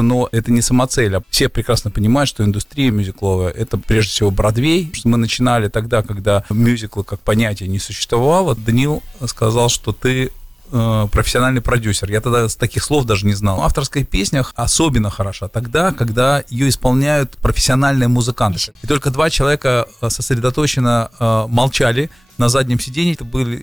но это не самоцель. А все прекрасно понимают, что индустрия мюзикловая – это прежде всего Бродвей. Мы начинали тогда, когда мюзикла как понятие не существовало. Данил сказал, что ты э, профессиональный продюсер. Я тогда таких слов даже не знал. В авторских песнях особенно хороша тогда, когда ее исполняют профессиональные музыканты. И только два человека э, сосредоточенно э, молчали на заднем сиденье. Это были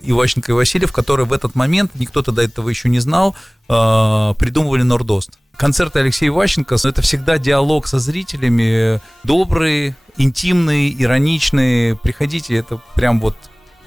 Иващенко и Васильев, которые в этот момент, никто тогда этого еще не знал, придумывали Нордост. Концерты Алексея Ващенко – это всегда диалог со зрителями, добрый, интимный, ироничный. Приходите, это прям вот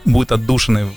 будет отдушенный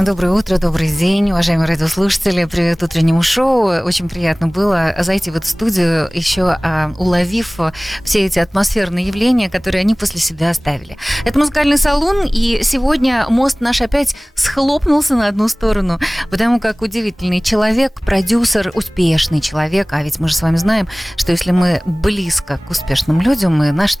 Доброе утро, добрый день, уважаемые радиослушатели. Привет утреннему шоу. Очень приятно было зайти в эту студию, еще а, уловив все эти атмосферные явления, которые они после себя оставили. Это музыкальный салон, и сегодня мост наш опять схлопнулся на одну сторону, потому как удивительный человек, продюсер, успешный человек, а ведь мы же с вами знаем, что если мы близко к успешным людям, и наша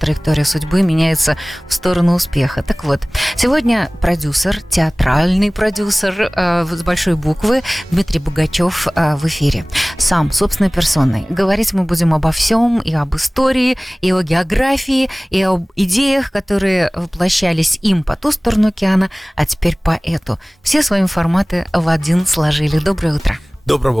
траектория судьбы меняется в сторону успеха. Так вот, сегодня продюсер, театральный продюсер, продюсер э, с большой буквы Дмитрий Богачев э, в эфире. Сам, собственной персоной. Говорить мы будем обо всем, и об истории, и о географии, и об идеях, которые воплощались им по ту сторону океана, а теперь по эту. Все свои форматы в один сложили. Доброе утро. Доброго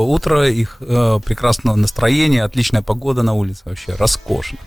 утра, их э, прекрасного настроения, отличная погода на улице вообще, роскошно.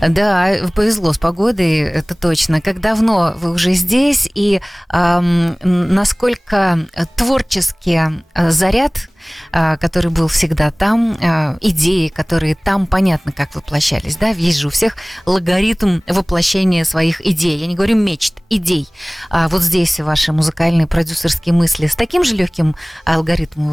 Да, повезло с погодой, это точно. Как давно вы уже здесь и эм, насколько творческий э, заряд который был всегда там, а, идеи, которые там понятно, как воплощались, да, есть же у всех логаритм воплощения своих идей. Я не говорю мечт, идей. А вот здесь ваши музыкальные продюсерские мысли с таким же легким алгоритмом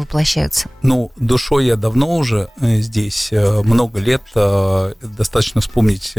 воплощаются? Ну, душой я давно уже э, здесь, э, много лет. Э, достаточно вспомнить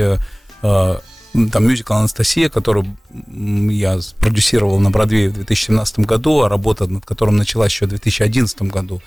там мюзикл «Анастасия», который я продюсировал на Бродвее в 2017 году, а работа над которым началась еще в 2011 году.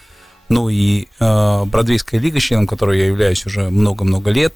Ну и э, Бродвейская лига, членом которой я являюсь уже много-много лет,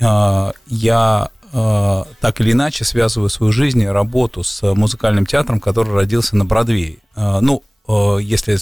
э, я э, так или иначе связываю свою жизнь и работу с музыкальным театром, который родился на Бродвее. Э, ну, э, если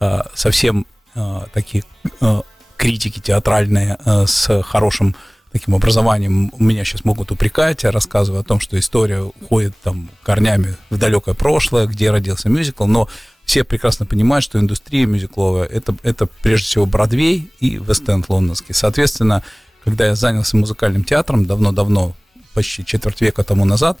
э, совсем э, такие э, критики театральные э, с хорошим таким образованием меня сейчас могут упрекать, я рассказываю о том, что история уходит там корнями в далекое прошлое, где родился мюзикл, но все прекрасно понимают, что индустрия мюзикловая это, это прежде всего Бродвей и Вест-Энд лондонский. Соответственно, когда я занялся музыкальным театром давно-давно, почти четверть века тому назад,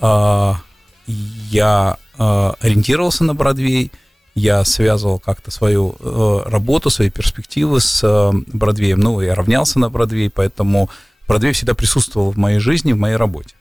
а, я а, ориентировался на Бродвей, я связывал как-то свою э, работу, свои перспективы с э, Бродвеем. Ну, я равнялся на Бродвей, поэтому Бродвей всегда присутствовал в моей жизни, в моей работе.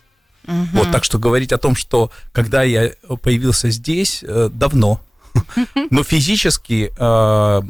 Угу. Вот, так что говорить о том, что когда я появился здесь, э, давно, но физически э,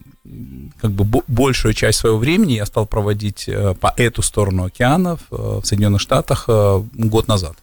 как бы большую часть своего времени я стал проводить э, по эту сторону океанов э, в Соединенных Штатах год назад.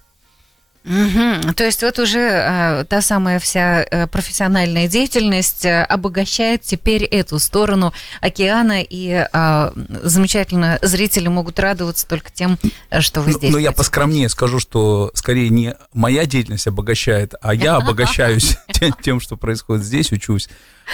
Угу. То есть вот уже э, та самая вся э, профессиональная деятельность э, обогащает теперь эту сторону океана, и э, замечательно зрители могут радоваться только тем, что вы здесь. Но, но я поскромнее скажу, что скорее не моя деятельность обогащает, а я обогащаюсь тем, что происходит здесь, учусь,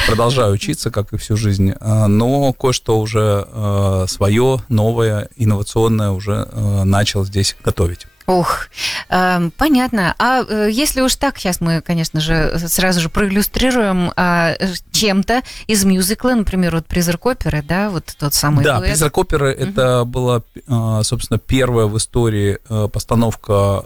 продолжаю учиться, как и всю жизнь, э, но кое-что уже э, свое, новое, инновационное уже э, начал здесь готовить. Ох, э, понятно. А э, если уж так, сейчас мы, конечно же, сразу же проиллюстрируем э, чем-то из мюзикла, например, вот «Призрак оперы», да, вот тот самый Да, дуэт. «Призрак оперы» угу. это была, э, собственно, первая в истории э, постановка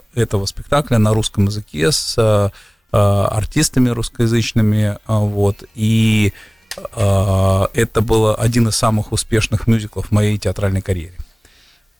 этого спектакля на русском языке с э, артистами русскоязычными, вот, и это был один из самых успешных мюзиклов в моей театральной карьере.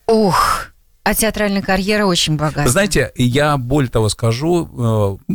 Ух, А театральная карьера очень богата. Знаете, я более того скажу, э,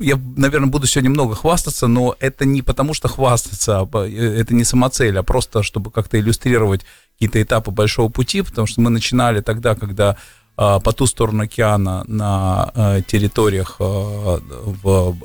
я, наверное, буду сегодня много хвастаться, но это не потому, что хвастаться, а это не самоцель, а просто, чтобы как-то иллюстрировать какие-то этапы большого пути, потому что мы начинали тогда, когда а, по ту сторону океана на а, территориях а,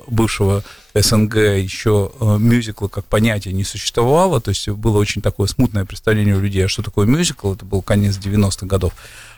бывшего СНГ еще мюзикла как понятие не существовало, то есть было очень такое смутное представление у людей, что такое мюзикл, это был конец 90-х годов.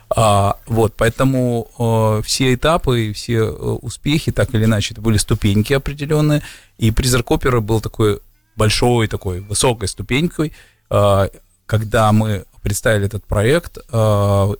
А, вот, поэтому э, все этапы и все успехи, так или иначе, это были ступеньки определенные, и «Призрак оперы» был такой большой, такой высокой ступенькой, э, когда мы представили этот проект. Э,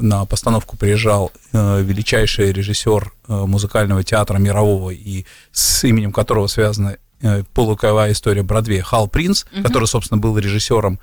на постановку приезжал э, величайший режиссер э, музыкального театра мирового и с именем которого связана полуковая история Бродвея Хал Принц, угу. который, собственно, был режиссером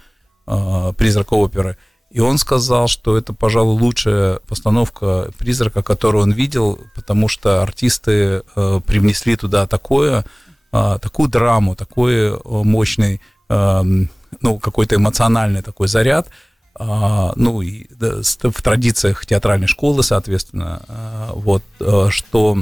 «Призрака оперы». И он сказал, что это, пожалуй, лучшая постановка «Призрака», которую он видел, потому что артисты привнесли туда такое, такую драму, такой мощный эм, ну, какой-то эмоциональный такой заряд, а, ну, и в традициях театральной школы, соответственно, а, вот, а, что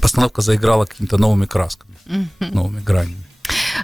постановка заиграла какими-то новыми красками, новыми гранями.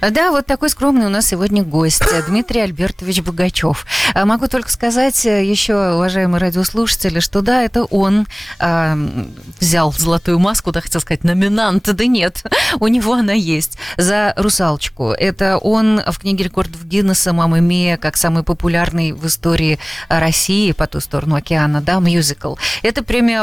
Да, вот такой скромный у нас сегодня гость, Дмитрий Альбертович Богачев. А, могу только сказать э, еще, уважаемые радиослушатели, что да, это он э, взял золотую маску, да, хотел сказать, номинант, да нет, у него она есть, за «Русалочку». Это он в книге рекордов Гиннесса «Мама Мия» как самый популярный в истории России по ту сторону океана, да, мюзикл. Это премия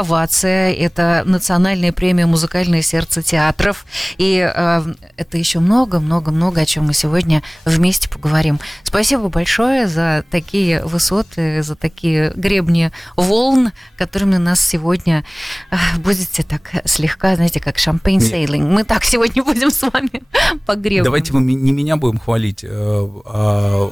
«Овация», это национальная премия «Музыкальное сердце театров», и э, это еще много-много-много много о чем мы сегодня вместе поговорим. Спасибо большое за такие высоты, за такие гребни волн, которыми нас сегодня а, будете так слегка, знаете, как шампейн сейлинг. Мы так сегодня будем с вами по. Давайте мы не меня будем хвалить, э, а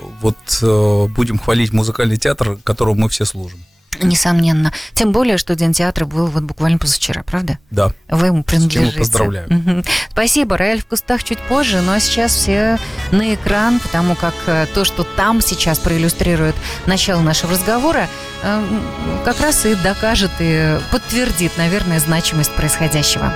вот э, будем хвалить музыкальный театр, которому мы все служим. Несомненно. Тем более, что День театра был вот буквально позавчера, правда? Да. Вы ему принадлежите. С чем поздравляю. Спасибо. Рояль в кустах чуть позже, но сейчас все на экран, потому как э, то, что там сейчас проиллюстрирует начало нашего разговора, э, как раз и докажет и подтвердит, наверное, значимость происходящего.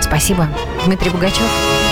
Спасибо. Дмитрий Бугачев.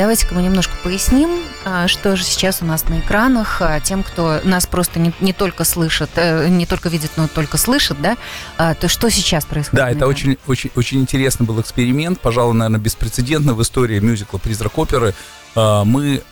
Давайте-ка мы немножко поясним, а, что же сейчас у нас на экранах. А, тем, кто нас просто не, не только слышит, э, не только видит, но только слышит, да, а, то что сейчас происходит? Да, это очень, очень, очень интересный был эксперимент, пожалуй, наверное, беспрецедентный в истории мюзикла «Призрак оперы». Мы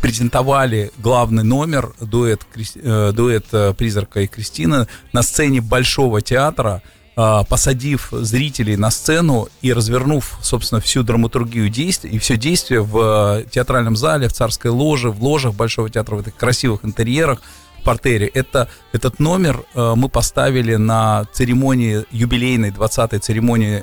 презентовали главный номер, дуэт, э, дуэт э, «Призрака» и «Кристина» на сцене Большого театра – посадив зрителей на сцену и развернув, собственно, всю драматургию действий и все действие в э, театральном зале, в царской ложе, в ложах Большого театра, в этих красивых интерьерах, портере. Это, этот номер э, мы поставили на церемонии, юбилейной 20-й церемонии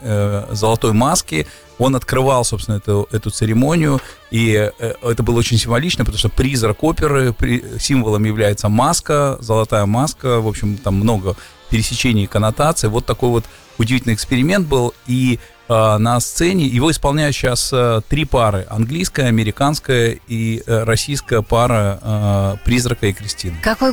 э, «Золотой маски». Он открывал, собственно, эту, эту церемонию, и э, это было очень символично, потому что призрак оперы, при, символом является маска, золотая маска, в общем, там много пересечений и коннотаций. Вот такой вот удивительный эксперимент был. И э, на сцене его исполняют сейчас э, три пары. Английская, американская и э, российская пара э, «Призрака» и «Кристины». Какой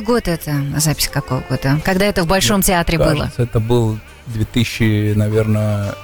год это? Запись какого года? Когда это в Большом Мне театре кажется, было? это был 2000, наверное,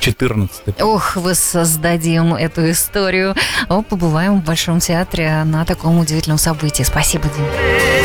14. Ох, вы создадим эту историю. О, побываем в Большом театре на таком удивительном событии. Спасибо, Дим.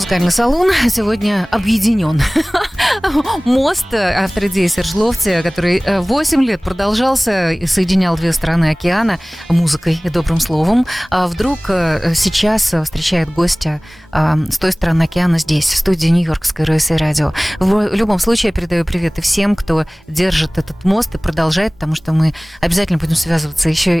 Музыкальный салон сегодня объединен. Мост, автор идеи Серж Ловти, который 8 э, лет продолжался и соединял две страны океана музыкой и добрым словом, а вдруг э, сейчас встречает гостя с той стороны океана здесь, в студии Нью-Йоркской РСИ радио. В любом случае, я передаю привет и всем, кто держит этот мост и продолжает, потому что мы обязательно будем связываться еще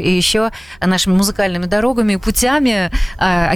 и еще нашими музыкальными дорогами, путями а,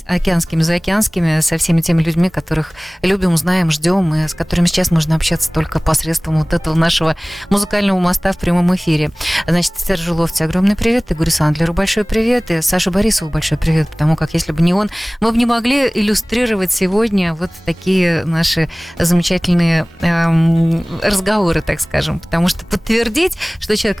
океанскими, заокеанскими, со всеми теми людьми, которых любим, знаем, ждем, и с которыми сейчас можно общаться только посредством вот этого нашего музыкального моста в прямом эфире. Значит, Сержу Ловте огромный привет, Игорю Сандлеру большой привет, и Саше Борисову большой привет, потому как если бы не он, мы бы не могли иллюстрировать сегодня вот такие наши замечательные эм, разговоры, так скажем, потому что подтвердить, что человек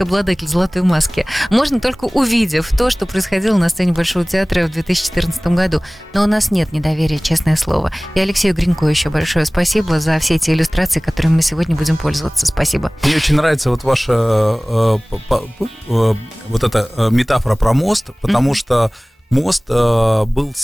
обладатель золотой маски, можно только увидев то, что происходило на сцене Большого театра в 2014 году. Но у нас нет недоверия, честное слово. И Алексею Гринько еще большое спасибо за все эти иллюстрации, которыми мы сегодня будем пользоваться. Спасибо. Мне очень нравится вот ваша э, э, вот эта э, метафора про мост, потому mm-hmm. что мост э, был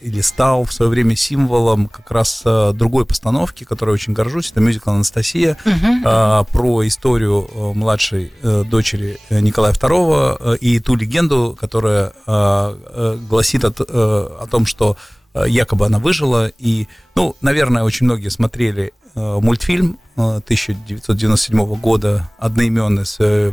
или стал в свое время символом как раз э, другой постановки, которой очень горжусь. Это мюзикл «Анастасия» uh-huh. э, про историю э, младшей э, дочери Николая II э, и ту легенду, которая э, э, гласит от, э, о том, что э, якобы она выжила. И, ну, наверное, очень многие смотрели э, мультфильм э, 1997 года одноименный с э,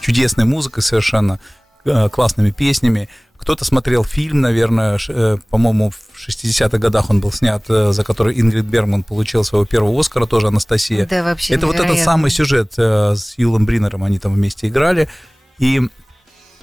чудесной музыкой совершенно, э, классными песнями. Кто-то смотрел фильм, наверное, э, по-моему, в 60-х годах он был снят, э, за который Ингрид Бергман получил своего первого Оскара, тоже Анастасия. Да, вообще Это невероятно. вот этот самый сюжет э, с Юлом Бринером, они там вместе играли. И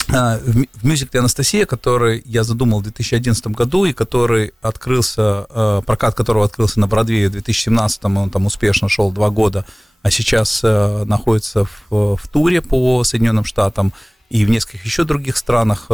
в мюзикле «Анастасия», который я задумал в 2011 году и который открылся, прокат которого открылся на Бродвее в 2017, он там успешно шел два года, а сейчас находится в, в туре по Соединенным Штатам и в нескольких еще других странах.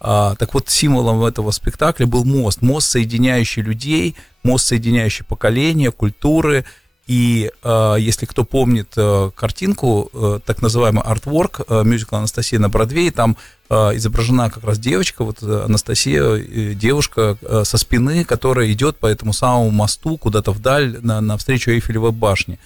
А, так вот, символом этого спектакля был мост. Мост, соединяющий людей, мост, соединяющий поколения, культуры. И э, если кто помнит э, картинку, э, так называемый артворк, э, мюзикл «Анастасия» на Бродвее, там э, изображена как раз девочка, вот э, Анастасия, э, девушка э, со спины, которая идет по этому самому мосту куда-то вдаль, на, навстречу Эйфелевой башне.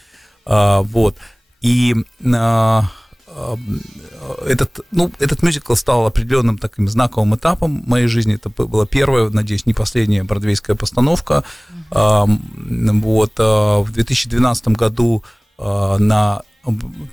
Э, вот. И... Э, этот, ну, этот мюзикл стал определенным таким знаковым этапом моей жизни. Это была первая, надеюсь, не последняя бродвейская постановка. Mm-hmm. Вот, а, в 2012 году а, на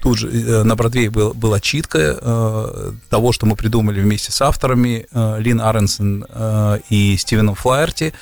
тут же э, на Бродвее был, была читка э, того, что мы придумали вместе с авторами э, Лин Аренсон э, и Стивеном Флаерти.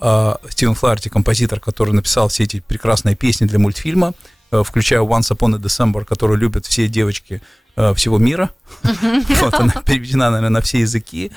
Э, Стивен Флаерти, композитор, который написал все эти прекрасные песни для мультфильма. Э, включая Once Upon a December, которую любят все девочки э, всего мира. Вот она переведена, наверное, на все языки.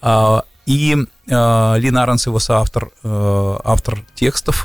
А, и э, Лин Аранс, его соавтор, автор текстов,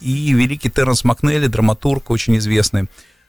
и великий Терренс Макнелли, драматург очень известный,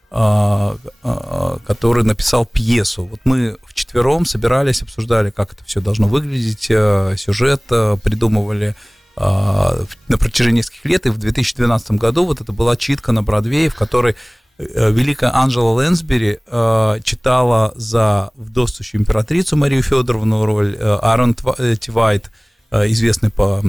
который написал пьесу. Вот мы вчетвером собирались, обсуждали, как это все должно выглядеть, сюжет, придумывали на протяжении нескольких лет, и в 2012 году вот это была читка на Бродвее, в которой э, великая Анжела Лэнсбери э, читала за вдовствующую императрицу Марию Федоровну роль, э, Аарон Тивайт, э, известный по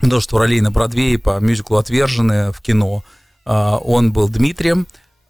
множеству ролей на Бродвее, по мюзиклу «Отверженные» в кино, э, он был Дмитрием,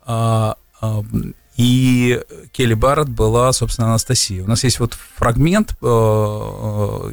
э, и Келли Барретт была, собственно, Анастасия. У нас есть вот фрагмент, э, э,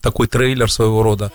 такой трейлер своего рода.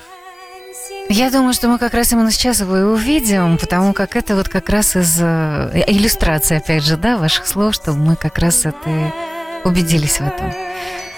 Я думаю, что мы как раз именно сейчас его и увидим, потому как это вот как раз из э, иллюстрации, опять же, да, ваших слов, что мы как раз это убедились в этом.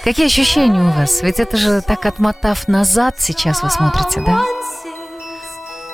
Какие ощущения у вас? Ведь это же так отмотав назад сейчас вы смотрите, да?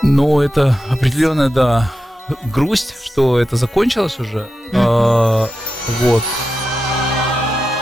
Ну, это определенно, да, грусть, что это закончилось уже. А, вот.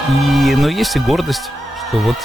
И, но есть и гордость, что вот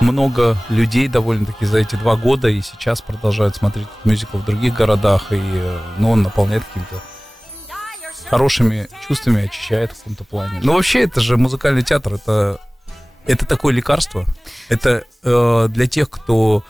много людей довольно-таки за эти два года и сейчас продолжают смотреть мюзикл в других городах, и ну, он наполняет какими-то хорошими чувствами, очищает в каком-то плане. Но вообще это же музыкальный театр, это, это такое лекарство. Это э, для тех, кто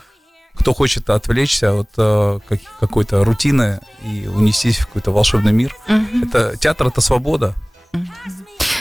кто хочет отвлечься от э, какой-то рутины и унестись в какой-то волшебный мир. Угу. Это театр это свобода. Угу.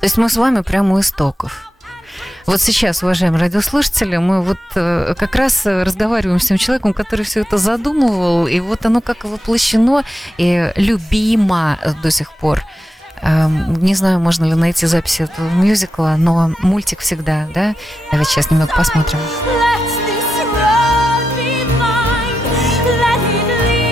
То есть мы с вами прямо у истоков. Вот сейчас, уважаемые радиослушатели, мы вот э, как раз разговариваем с тем человеком, который все это задумывал, и вот оно как воплощено и любимо до сих пор. Эм, не знаю, можно ли найти запись этого мюзикла, но мультик всегда, да? Давайте сейчас немного посмотрим.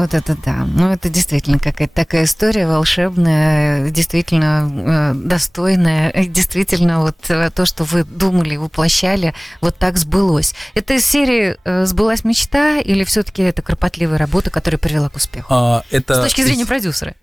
Вот это да. Ну, это действительно какая-то такая история волшебная, действительно э, достойная. Действительно, вот э, то, что вы думали, воплощали, вот так сбылось. Это из серии э, «Сбылась мечта» или все-таки это кропотливая работа, которая привела к успеху? А, это... С точки зрения продюсера.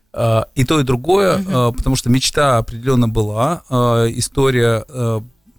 И то, и другое, угу. потому что мечта определенно была. История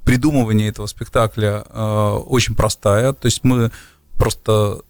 придумывания этого спектакля очень простая. То есть мы просто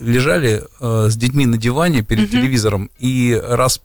лежали э, с детьми на диване перед угу. телевизором и раз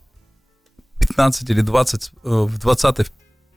15 или 20, э, в 20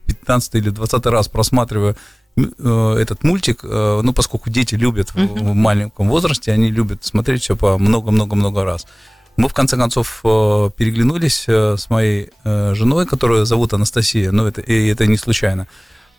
15 или 20 раз просматривая э, этот мультик, э, ну, поскольку дети любят uh в, в маленьком возрасте, они любят смотреть все по много-много-много раз. Мы, в конце концов, э, переглянулись э, с моей э, женой, которую зовут Анастасия, но это, и это не случайно,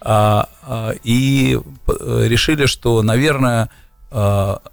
а, а, и э, решили, что, наверное,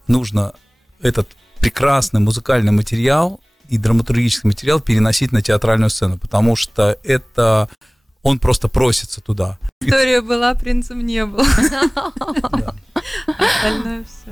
нужно этот прекрасный музыкальный материал и драматургический материал переносить на театральную сцену, потому что это он просто просится туда. История была, принцем не был. Остальное все.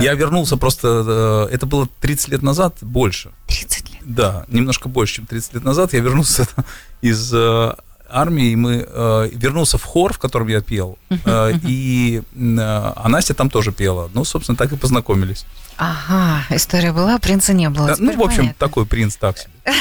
Я вернулся просто, э, это было 30 лет назад, больше. 30 лет? Да, немножко больше, чем 30 лет назад. Я вернулся из э, армии, мы э, вернулся в хор, в котором я пел, э, и э, а Настя там тоже пела. Ну, собственно, так и познакомились. Ага, история была, принца не было. Да, ну, в общем, понятно. такой принц так себе.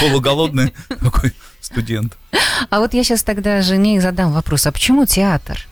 Полуголодный такой студент. А вот я сейчас тогда жене задам вопрос, а почему театр?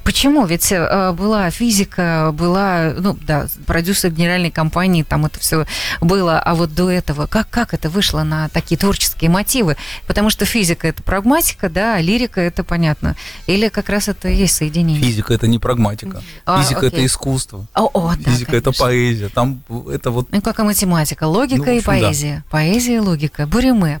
Почему? Ведь э, была физика, была, ну да, продюсер генеральной компании, там это все было, а вот до этого, как, как это вышло на такие творческие мотивы? Потому что физика это прагматика, да, а лирика это понятно. Или как раз это и есть соединение? Физика это не прагматика. А, физика окей. это искусство. О, о, да, физика конечно. это поэзия. Там это вот. Ну как и математика, логика ну, общем, и поэзия. Да. Поэзия и логика. Буриме,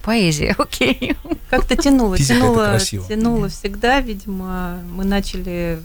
поэзия, окей. Как-то тянуло, физика тянуло, тянуло всегда, видимо, мы начали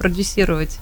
продюсировать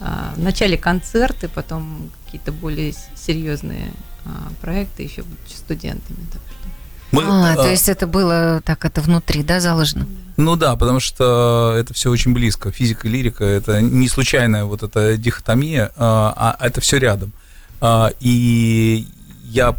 а, вначале концерты, потом какие-то более серьезные а, проекты еще будучи студентами. Так что. Мы, а, а, то есть это было так, это внутри, да, заложено? Ну да, потому что это все очень близко. Физика и лирика это не случайная вот эта дихотомия, а, а это все рядом. А, и я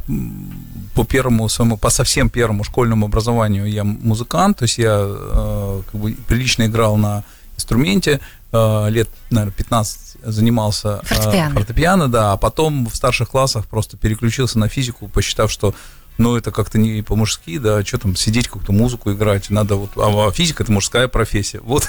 по первому своему, по совсем первому школьному образованию я музыкант, то есть я как бы прилично играл на инструменте, лет, наверное, 15 занимался э, фортепиано. фортепиано, да, а потом в старших классах просто переключился на физику, посчитав, что ну, это как-то не по-мужски, да, что там сидеть, какую-то музыку играть, надо вот, а, а физика – это мужская профессия, вот.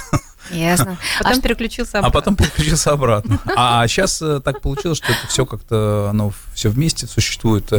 Ясно. Потом а переключился обратно. А потом переключился обратно. А сейчас э, так получилось, что это все как-то, оно все вместе существует.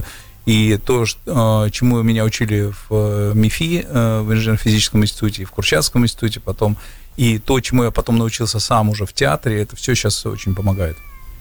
И то, чему меня учили в МИФИ, в инженерно-физическом институте, в Курчатском институте, потом и то, чему я потом научился сам уже в театре, это все сейчас очень помогает.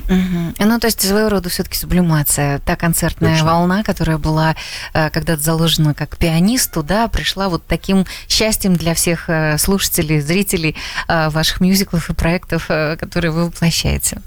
Угу. Ну, то есть своего рода все-таки сублимация. Та концертная Точно. волна, которая была э, когда-то заложена как пианисту, да, пришла вот таким счастьем для всех э, слушателей, зрителей э, ваших мюзиклов и проектов, которые вы воплощаете.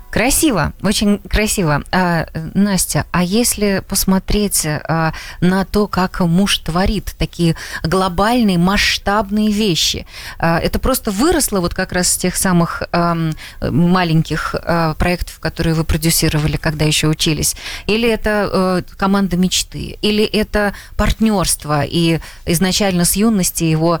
Красиво, очень красиво. А, Настя, а если посмотреть а, на то, как муж творит такие глобальные, масштабные вещи, а, это просто выросло вот как раз с тех самых а, маленьких а, проектов, которые вы продюсировали, когда еще учились? Или это а, команда мечты? Или это партнерство? И изначально с юности его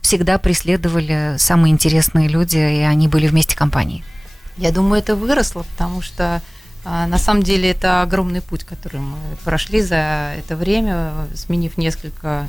всегда преследовали самые интересные люди, и они были вместе компанией? Я думаю, это выросло, потому что а, на самом деле это огромный путь, который мы прошли за это время, сменив несколько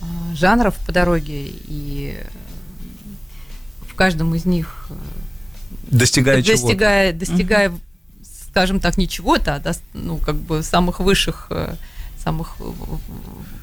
а, жанров по дороге, и в каждом из них достигая, достигая чего-то. Достигая, угу. скажем так, не чего-то, а ну, как бы самых высших самых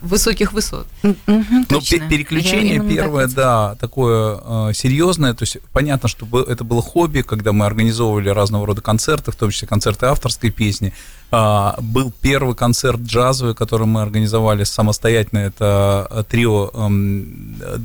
высоких высот. Угу, Но переключение первое, да, такое э, серьезное. То есть понятно, что это было хобби, когда мы организовывали разного рода концерты, в том числе концерты авторской песни. Э, был первый концерт джазовый, который мы организовали самостоятельно. Это э, трио эм, э,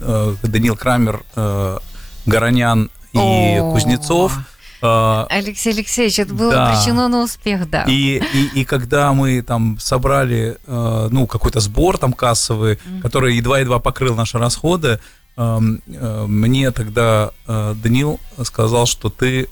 э, Даниил Крамер, э, Горонян и О-о-о. Кузнецов. А, Алексей Алексеевич, это было да. обречено на успех, да. И, и, и когда мы там собрали, э, ну, какой-то сбор там кассовый, mm-hmm. который едва-едва покрыл наши расходы, эм, э, мне тогда э, Данил сказал, что ты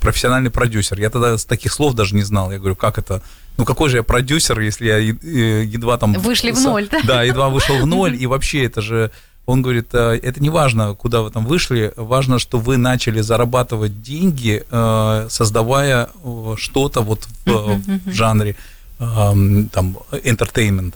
профессиональный продюсер. Я тогда с таких слов даже не знал. Я говорю, как это? Ну, какой же я продюсер, если я едва там... Вышли в ноль, да? Да, едва вышел в ноль, и вообще это же он говорит, «Э, это не важно, куда вы там вышли, важно, что вы начали зарабатывать деньги, э, создавая э, что-то вот в, в жанре там entertainment,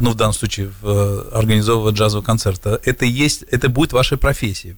ну в данном случае организовывать джазовый концерт. Это есть, это будет вашей профессией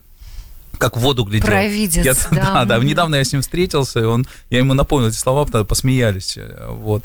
как в воду глядел. Провидец, я, да. да. Да, недавно я с ним встретился, и он, я ему напомнил эти слова, тогда посмеялись. Э, вот.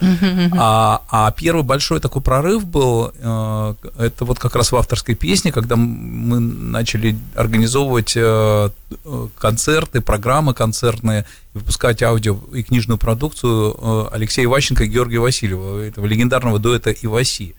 А, а первый большой такой прорыв был, э, это вот как раз в авторской песне, когда мы начали организовывать э, концерты, программы концертные, выпускать аудио и книжную продукцию Алексея Иващенко и Георгия Васильева, этого легендарного дуэта «Иваси».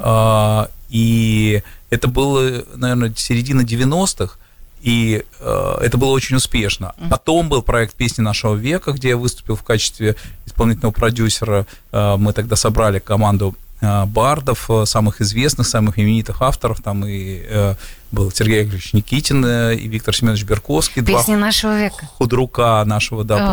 А, и это было, наверное, середина 90-х, и э, это было очень успешно. Потом был проект «Песни нашего века», где я выступил в качестве исполнительного продюсера. Э, мы тогда собрали команду э, бардов, э, самых известных, самых именитых авторов. Там и э, был Сергей Игоревич Никитин э, и Виктор Семенович Берковский. «Песни нашего века». Худрука нашего да,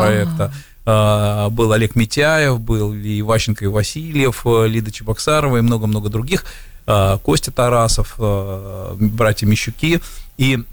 проекта. Э, был Олег Митяев, был и Ващенко, и Васильев, э, Лида Чебоксарова и много-много других. Э, Костя Тарасов, э, братья Мещуки. И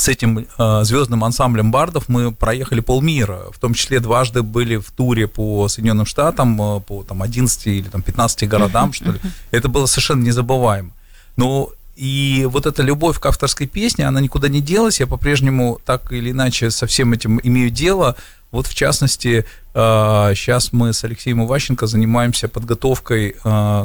с этим э, звездным ансамблем бардов мы проехали полмира, в том числе дважды были в туре по Соединенным Штатам, э, по там 11 или там 15 городам, что ли. Это было совершенно незабываемо. Но и вот эта любовь к авторской песне, она никуда не делась. Я по-прежнему так или иначе со всем этим имею дело. Вот в частности, э, сейчас мы с Алексеем Иващенко занимаемся подготовкой э,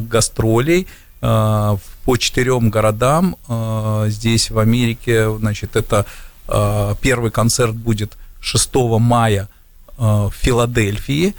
гастролей Э, по четырем городам э, здесь в Америке. Значит, это э, первый концерт будет 6 мая в Филадельфии,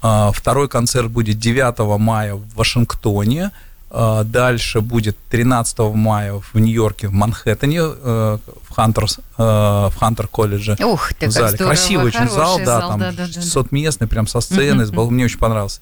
второй концерт будет 9 мая в Вашингтоне, Дальше будет 13 мая в Нью-Йорке, в Манхэттене, в Хантерс, в Хантер колледже. Ух, в зале. Здорово, Красивый очень зал, да, там да, да, 600 местный, прям со сцены, uh-huh. мне очень понравился.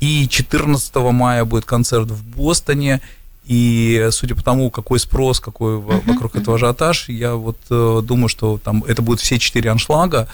И 14 мая будет концерт в Бостоне. И судя по тому, какой спрос, какой uh-huh, вокруг uh-huh. этого ажиотаж, я вот э, думаю, что там это будут все четыре аншлага.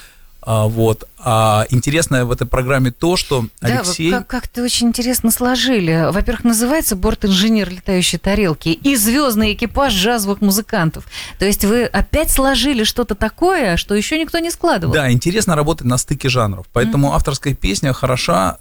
А, вот. А интересное в этой программе то, что Алексей... Да, как- как-то очень интересно сложили. Во-первых, называется «Борт-инженер летающей тарелки» и «Звездный экипаж джазовых музыкантов». То есть вы опять сложили что-то такое, что еще никто не складывал. Да, интересно работать на стыке жанров. Поэтому mm-hmm. авторская песня хороша,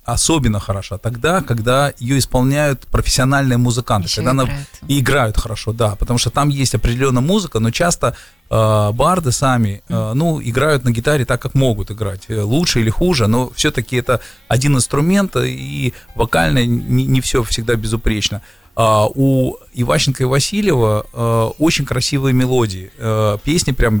особенно хороша тогда, когда ее исполняют профессиональные музыканты. Еще когда играют. Она, и играют хорошо, да. Потому что там есть определенная музыка, но часто э, барды сами, э, ну, играют на гитаре так, как могут играть. Э, лучше или хуже, но все-таки это один инструмент, и вокально не, не все всегда безупречно. Uh, у Иващенко и Васильева uh, очень красивые мелодии. Uh, песни прям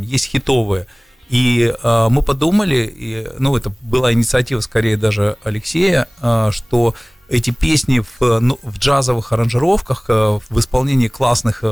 есть хитовые. И мы подумали, и, ну, это была инициатива скорее даже Алексея, что эти песни в, ну, в джазовых аранжировках, в исполнении классных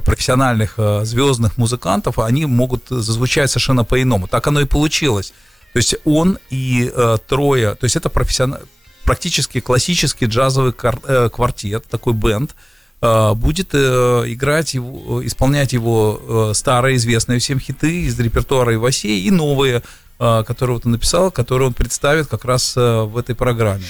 профессиональных э, звездных музыкантов, они могут зазвучать совершенно по-иному. Так оно и получилось. То есть он и э, трое, то есть это профессионал, практически классический джазовый э, квартет, такой бенд, э, будет э, играть его, исполнять его э, старые известные всем хиты из репертуара Ивасей и новые который вот он написал, который он представит как раз э, в этой программе.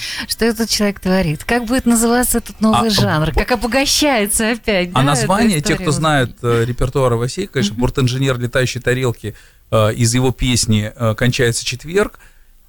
Что этот человек творит? Как будет называться этот новый а, жанр? Как обогащается опять? А да, название, те, кто знает э, репертуар Василия, конечно, «Бортинженер летающей тарелки» э, из его песни «Кончается четверг»,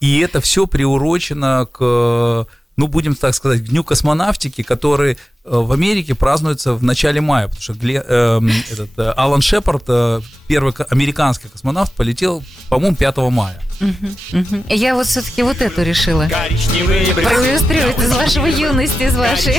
и это все приурочено к ну, будем так сказать, дню космонавтики, который э, в Америке празднуется в начале мая, потому что Гле, э, этот, э, Алан Шепард, э, первый американский космонавт, полетел, по-моему, 5 мая. Угу, угу. Я вот все-таки вот эту решила проиллюстрировать из вашего юности, из вашей.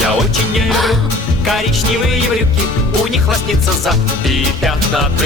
Я очень не люблю коричневые брюки У них лоснится зад и пятна от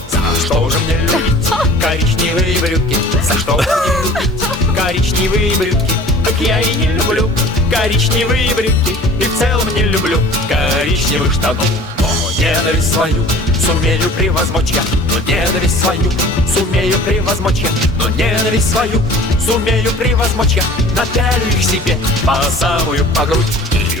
За что же мне любить коричневые брюки? За что мне любить коричневые брюки? Так я и не люблю коричневые брюки И в целом не люблю коричневых штанов. Но ненависть свою сумею превозмочь я Но ненависть свою сумею превозмочь я Но ненависть свою сумею превозмочь я Напялю их себе по самую по грудь И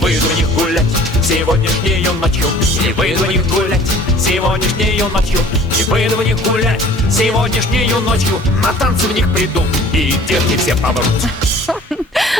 выйду в них гулять сегодняшнюю ночью И выйду в них гулять сегодняшнюю ночью И выйду в них гулять сегодняшнюю ночью На танцы в них приду и девки все помрут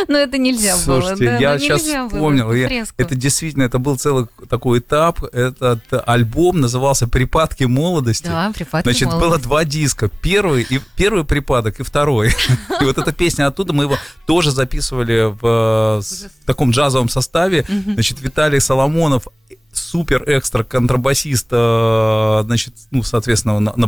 но это нельзя Слушайте, было. я сейчас вспомнил. Я, это действительно, это был целый такой этап. Этот альбом назывался «Припадки молодости». Да, «Припадки Значит, молодости». было два диска. Первый, и, первый припадок и второй. И вот эта песня оттуда, мы его тоже записывали в таком джазовом составе. Значит, Виталий Соломонов супер экстра контрабасист, э, значит, ну, соответственно, на, на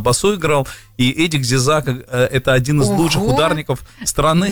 басу играл. И Эдик Зизак э, это один из Ого. лучших ударников страны,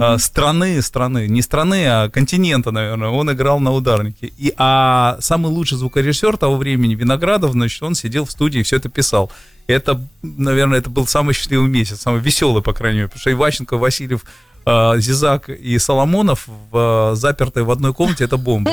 э, страны, страны, не страны, а континента, наверное. Он играл на ударнике. И, а самый лучший звукорежиссер того времени, Виноградов, значит, он сидел в студии и все это писал. Это, наверное, это был самый счастливый месяц, самый веселый, по крайней мере, потому что Иващенко, Васильев, Зизак и Соломонов в, запертые в одной комнате, это бомба.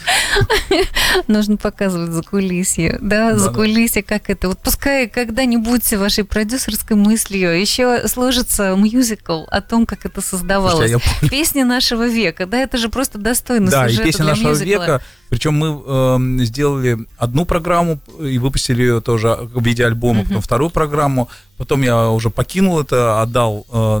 Нужно показывать за кулисье, да, за кулисье, как это. Вот пускай когда-нибудь вашей продюсерской мыслью еще сложится мюзикл о том, как это создавалось. Песни нашего века, да, это же просто достойно Да, и песни нашего века причем мы э, сделали одну программу и выпустили ее тоже в виде альбома, потом вторую программу. Потом я уже покинул это, отдал э,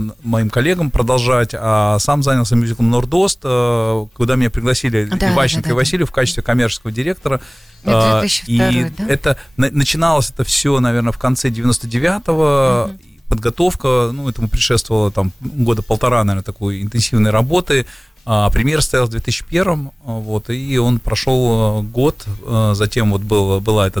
моим коллегам продолжать, а сам занялся мюзиклом Нордост, э, куда меня пригласили да, Иващенко да, да, и Васильев в качестве коммерческого директора. Это 2002, и да? это начиналось это все, наверное, в конце 99-го. Uh-huh подготовка, ну, этому предшествовало там года полтора, наверное, такой интенсивной работы. А, премьер стоял в 2001, вот, и он прошел э, год, э, затем вот был, была эта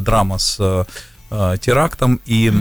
драма с э, терактом, и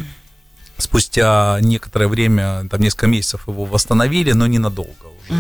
спустя некоторое время, там несколько месяцев его восстановили, но ненадолго уже.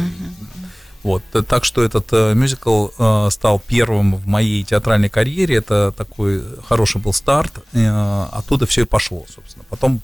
Вот, так что этот мюзикл стал первым в моей театральной карьере, это такой хороший был старт, оттуда все и пошло, собственно. Потом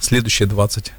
следующие 20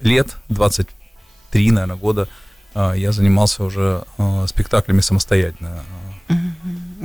лет, 23, наверное, года – а, я занимался уже а, спектаклями самостоятельно.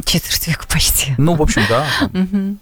Четверть века почти. Ну, в общем, да.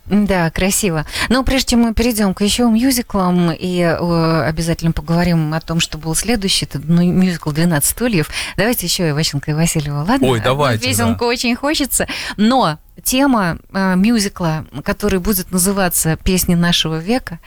Да, красиво. Но прежде чем мы перейдем к еще мюзиклам и обязательно поговорим о том, что был следующий, это ну, мюзикл «12 стульев», давайте еще и Ващенко и Васильева, ладно? Ой, давайте, Песенку очень хочется, но тема э, мюзикла, который будет называться «Песни нашего века»,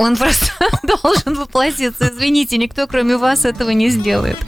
он просто должен воплотиться. Извините, никто, кроме вас, этого не сделает.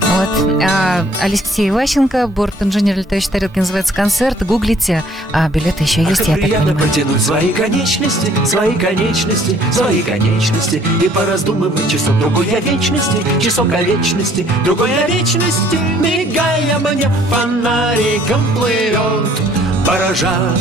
Вот. А, Алексей Ващенко, борт-инженер летающей тарелки, называется концерт. Гуглите, а билеты еще есть, а я так понимаю. потянуть свои конечности, свои конечности, свои конечности И пораздумывать часок другой о вечности, часок о вечности, другой о вечности Мигая мне фонариком плывет баража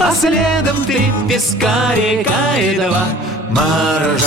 А следом три песка, река и два маража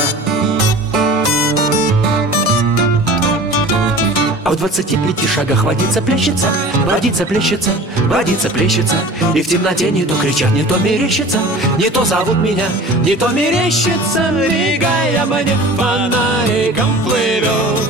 А в двадцати пяти шагах водится плещется, водится плещется, водится плещется И в темноте не то кричат, не то мерещится, не то зовут меня, не то мерещится. Мигая мне фонариком плывет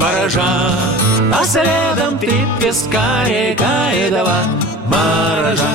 баража А следом три песка, река и два маража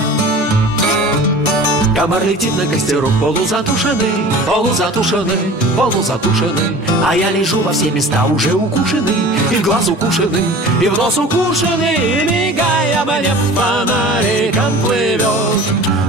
Комар летит на костерок полузатушенный, полузатушенный, полузатушенный. А я лежу во все места уже укушенный И в глаз укушенный, и в нос укушенный И мигая мне фонариком плывет.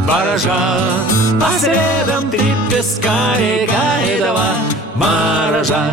Баража А следом три песка, река и два маража.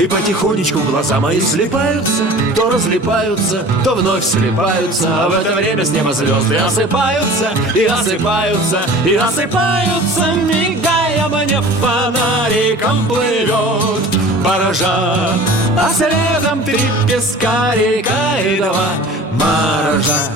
И потихонечку глаза мои слепаются То разлипаются, то вновь слепаются А в это время с неба звезды осыпаются И осыпаются, и осыпаются. Мигая мне фонариком плывет баража, а следом три пескарика и два морожа.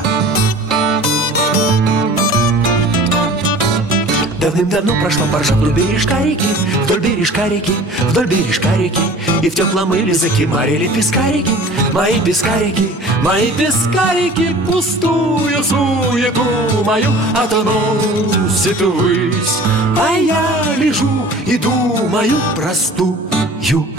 Давным-давно прошла баржа вдоль бережка реки, вдоль бережка реки, вдоль бережка реки, И в теплом иле закимарили пескарики, мои пескарики, мои пескарики, Пустую суету мою относит ввысь, А я лежу и думаю простую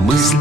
мысль.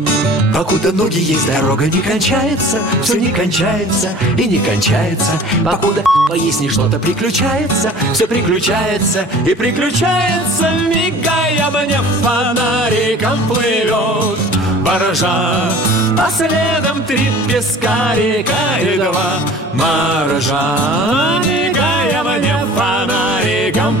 Покуда ноги есть, дорога не кончается, все не кончается и не кончается. Покуда если что-то приключается, все приключается и приключается, мигая мне фонариком плывет баржа, а следом три пескарика и два моржа. Мигая мне фонариком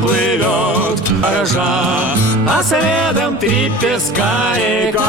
плывет баржа, а следом три пескарика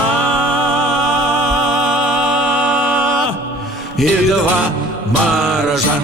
и два морожа.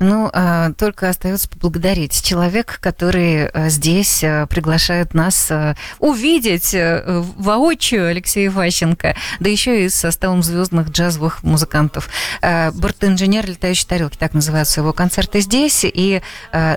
Ну, а, только остается поблагодарить человека, который а, здесь а, приглашает нас увидеть воочию Алексея Ващенко, да еще и с составом звездных джазовых музыкантов. Бортинженер летающей тарелки, так называются его концерты здесь, и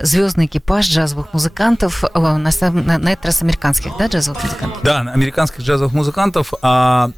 звездный экипаж джазовых музыкантов, на, на, на этот раз американских, да, джазовых музыкантов? Да, американских джазовых музыкантов, а,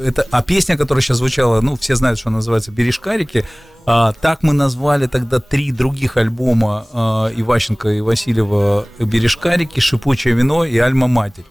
это, а песня, которая сейчас звучала, ну, все знают, что она называется «Бережкарики», а, так мы назвали тогда три других альбома а, Иващенко и Васильева «Бережкарики», «Шипучее вино» и «Альма-Матерь»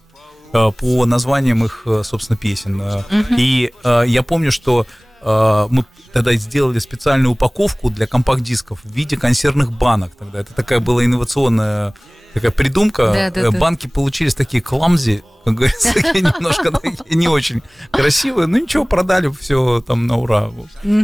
а, по названиям их, собственно, песен. Uh-huh. И а, я помню, что а, мы тогда сделали специальную упаковку для компакт-дисков в виде консервных банок. Тогда это такая была инновационная такая придумка. Да, да, Банки да. получились такие кламзи, как говорится, немножко не очень красивые. Ну ничего, продали все там на ура.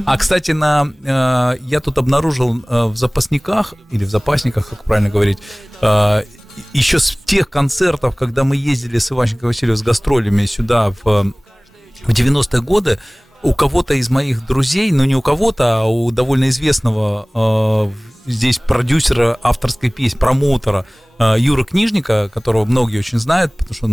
А, кстати, на, э, я тут обнаружил э, в запасниках, или в запасниках, как правильно говорить, э, еще с тех концертов, когда мы ездили с Иванченко Васильевым с гастролями сюда в, в 90-е годы, у кого-то из моих друзей, ну не у кого-то, а у довольно известного здесь продюсера авторской песни, промоутера э, Юра Книжника, которого многие очень знают, потому что он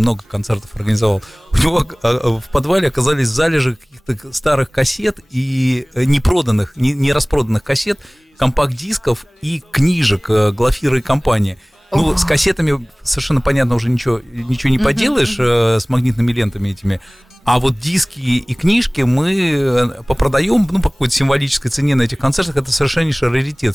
много концертов организовал. У него э, в подвале оказались залежи каких-то старых кассет и э, непроданных, не, не распроданных кассет, компакт-дисков и книжек Глафира и компании. Ну, с кассетами совершенно понятно уже ничего, ничего не поделаешь, с магнитными лентами этими. А вот диски и книжки мы э, попродаем, ну, по какой-то символической цене на этих концертах. Это совершеннейший раритет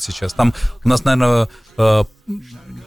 сейчас. Там у нас, наверное, э,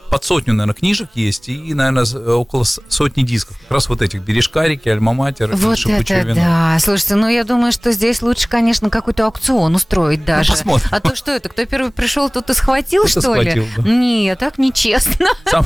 под сотню, наверное, книжек есть и, наверное, около сотни дисков. Как раз вот этих «Бережкарики», «Альма-Матер», Вот это вино. да. Слушайте, ну я думаю, что здесь лучше, конечно, какой-то аукцион устроить ну, даже. Ну, посмотрим. А то что это? Кто первый пришел, тот и схватил, кто что схватил, ли? Да. Не, так нечестно. Сам,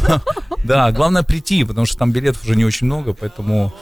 да, главное прийти, потому что там билетов уже не очень много, поэтому...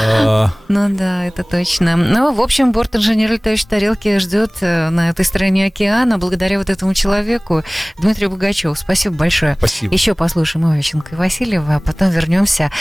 Э, ну да, это точно. Ну, в общем, борт-инженер летающей тарелки ждет э, на этой стороне океана благодаря вот этому человеку, Дмитрию Богачеву. Спасибо большое. Спасибо. Еще послушаем Овеченко и Васильева, а потом вернемся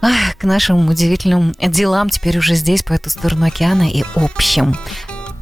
ах, к нашим удивительным делам теперь уже здесь, по эту сторону океана и общим.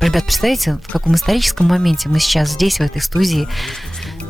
Ребят, представляете, в каком историческом моменте мы сейчас здесь, в этой студии,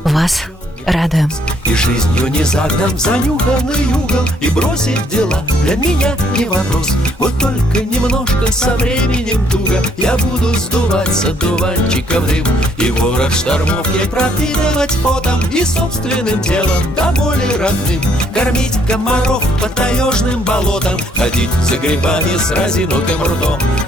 вас радуем. И жизнью не загнан в занюханный угол И бросить дела. Для меня не вопрос Вот только немножко со временем туго. Я буду сдувать с одуванчиков дым И ворот штормов ей пропитывать потом И собственным телом до боли родным. Кормить комаров по таежным болотам Ходить за грибами с разинутым ртом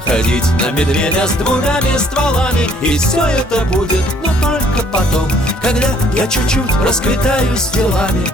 Ходить на медведя с двумя стволами И все это будет, но только потом Когда я чуть-чуть расквитаю с делами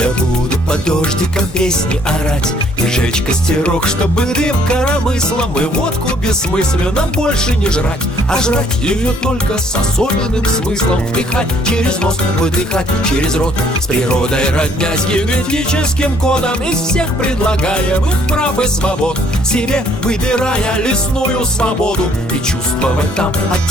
Я буду под дождиком песни орать И жечь костерок, чтобы дым коромыслом И водку бессмысленно больше не жрать. А жрать ее только с особенным смыслом. Вдыхать через нос, выдыхать через рот. С природой родня, с генетическим кодом Из всех предлагаемых прав и свобод. Себе выбирая лесную свободу И чувствовать там от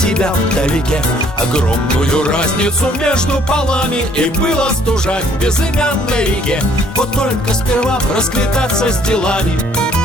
тебя вдалеке Огромную разницу между полами И было стужать безымянной реке Вот только сперва расквитаться с делами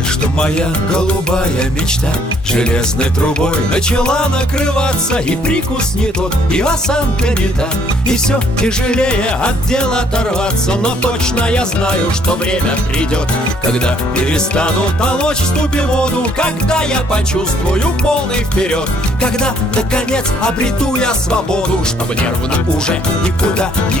Моя голубая мечта. Железной трубой Начала накрываться и прикус не тот, и осанка не та. И все тяжелее от дела оторваться Но точно я знаю, что время придет Когда перестану толочь в ступе воду Когда я почувствую полный вперед Когда, наконец, обрету я свободу Чтобы нервно уже никуда не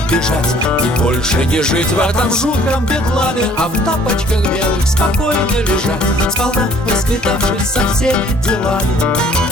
бежать И больше не жить в этом жутком бедламе А в тапочках белых спокойно лежать сполна расквитавшись со всеми делами.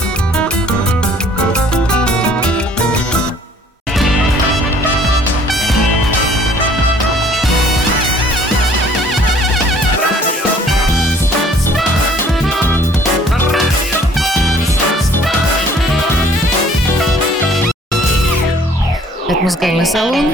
Музыкальный салон.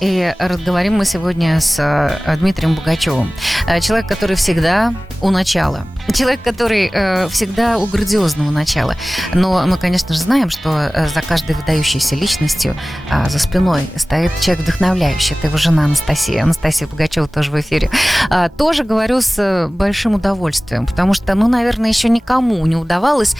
И разговариваем мы сегодня с э, Дмитрием Бугачевым. Э, человек, который всегда у начала. Человек, который э, всегда у грандиозного начала. Но мы, конечно же, знаем, что за каждой выдающейся личностью а, за спиной стоит человек вдохновляющий. Это его жена Анастасия. Анастасия Бугачева тоже в эфире. А, тоже говорю с большим удовольствием, потому что, ну, наверное, еще никому не удавалось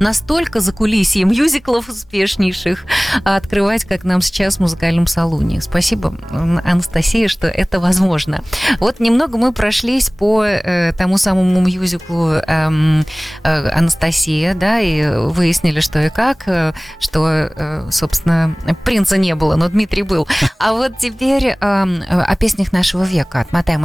настолько за кулисье мюзиклов успешнейших открывать, как нам сейчас в музыкальном салоне. Спасибо Анастасия, что это возможно. Вот немного мы прошлись по э, тому самому мюзиклу э, э, Анастасия, да, и выяснили, что и как, э, что, э, собственно, принца не было, но Дмитрий был. А вот теперь э, о песнях нашего века. Отмотаем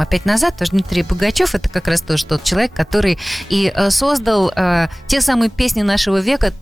опять назад, тоже Дмитрий Богачев это как раз тоже тот человек, который и э, создал э, те самые песни нашего века,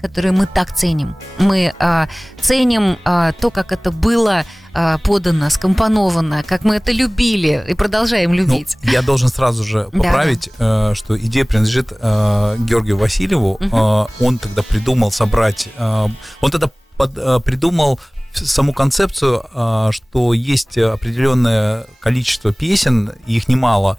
которые мы так ценим. Мы э, ценим э, то, как это было э, подано, скомпоновано, как мы это любили и продолжаем ну, любить. Ну, я должен сразу же поправить, да, да. Э, что идея принадлежит э, Георгию Васильеву. Угу. Э, он тогда придумал собрать, э, он тогда под, э, придумал саму концепцию, э, что есть определенное количество песен, их немало,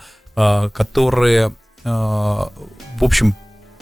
э, которые, э, в общем,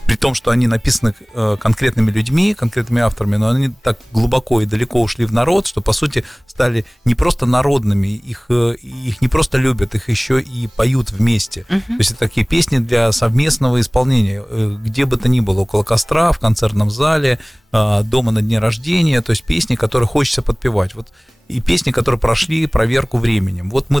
при том, что они написаны э, конкретными людьми, конкретными авторами, но они так глубоко и далеко ушли в народ, что, по сути, стали не просто народными, их, э, их не просто любят, их еще и поют вместе. Uh-huh. То есть это такие песни для совместного исполнения, э, где бы то ни было, около костра, в концертном зале, дома на дне рождения, то есть песни, которые хочется подпевать. Вот и песни, которые прошли проверку временем. Вот мы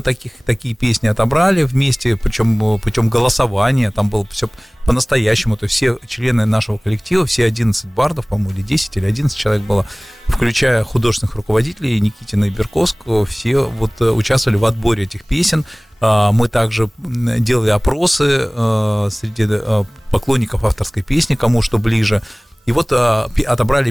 таких, такие песни отобрали вместе, причем путем голосования, там было все по-настоящему, то все члены нашего коллектива, все 11 бардов, по-моему, или 10, или 11 человек было, включая художественных руководителей Никитина и Берковского, все вот э, участвовали в отборе этих песен. А, мы также делали опросы э, среди э, поклонников авторской песни, кому что ближе. И вот а, отобрали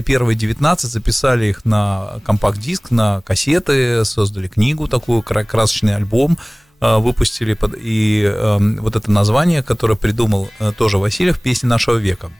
первые 19, записали их на компакт-диск, на кассеты, создали книгу такую, красочный альбом а, выпустили. Под, и а, вот это название, которое придумал а, тоже Васильев, «Песни нашего века».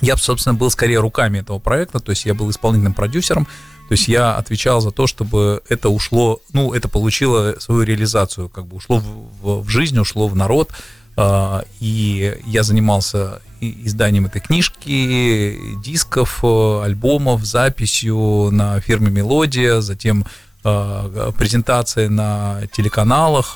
Я, собственно, был скорее руками этого проекта, то есть я был исполнительным продюсером, то есть я отвечал за то, чтобы это ушло, ну, это получило свою реализацию, как бы ушло в, в жизнь, ушло в народ, и я занимался изданием этой книжки, дисков, э, альбомов, записью на фирме «Мелодия», затем э, презентации на телеканалах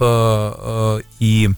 э, и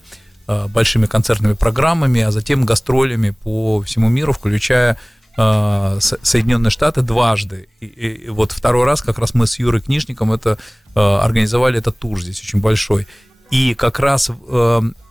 большими концертными программами, а затем гастролями по всему миру, включая Соединенные Штаты дважды. И, и вот второй раз как раз мы с Юрой Книжником это организовали этот тур здесь очень большой. И как раз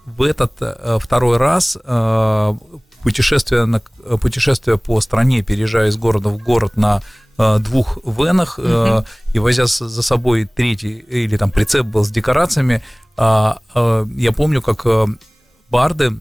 в этот второй раз путешествие, на, путешествие по стране, переезжая из города в город на э, двух венах э, и возя за собой третий, или там прицеп был с декорациями, э, э, я помню, как э, барды,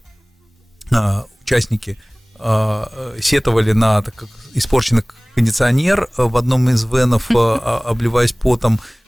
э, участники, э, сетовали на так, испорченный кондиционер в одном из венов, э, обливаясь потом, э,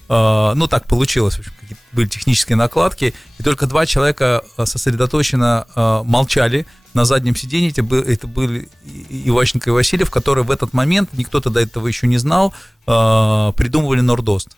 ну, так получилось, в общем, были технические накладки, и только два человека э, сосредоточенно э, молчали, на заднем сиденье это, был, это были Иващенко и Васильев, которые в этот момент, никто тогда этого еще не знал, э, придумывали Нордост.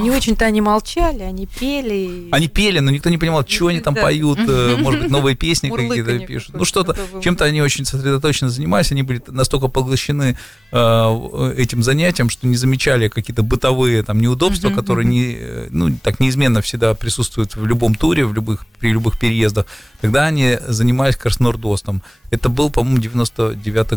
Не очень-то они молчали, они пели. Они пели, но никто не понимал, что они там поют, э, может быть, новые песни какие-то пишут. Ну, что-то, чем-то они очень сосредоточенно занимались, они были настолько поглощены э, этим занятием, что не замечали какие-то бытовые там неудобства, которые не, ну, так неизменно всегда присутствуют в любом туре, в любых, при любых переездах. Тогда они занимались Краснордостом. Это был, по-моему, 99-й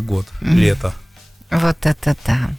год, лето. Вот это да.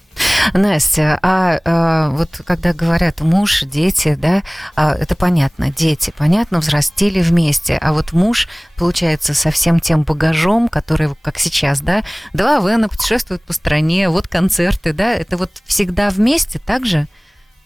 Настя, а, а вот когда говорят муж, дети, да, а, это понятно, дети, понятно, взрастили вместе, а вот муж, получается, со всем тем багажом, который, как сейчас, да, два Вена путешествуют по стране, вот концерты, да, это вот всегда вместе так же?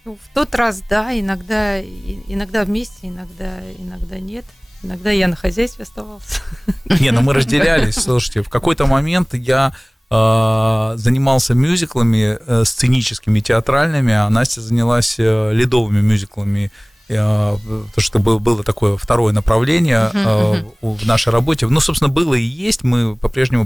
Ну, в тот раз, да, иногда, иногда вместе, иногда, иногда нет. Иногда я на хозяйстве оставался. Не, ну мы разделялись, слушайте, в какой-то момент я занимался мюзиклами э, сценическими, театральными, а Настя занялась э, ледовыми мюзиклами то, что было такое второе направление uh-huh, uh-huh. в нашей работе. Ну, собственно, было и есть, мы по-прежнему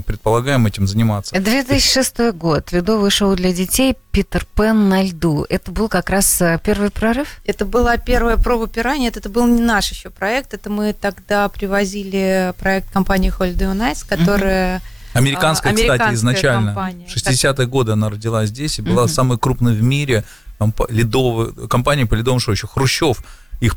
предполагаем этим заниматься. 2006 год, ледовое шоу для детей «Питер Пен на льду». Это был как раз первый прорыв? Это была первая проба пера, нет, это был не наш еще проект, это мы тогда привозили проект компании Holiday on Ice, которая... Uh-huh Американская, Американская кстати, изначально. Компания. 60-е годы она родилась здесь и была угу. самой крупной в мире комп- ледовой, компания по ледовому шоу. Еще Хрущев их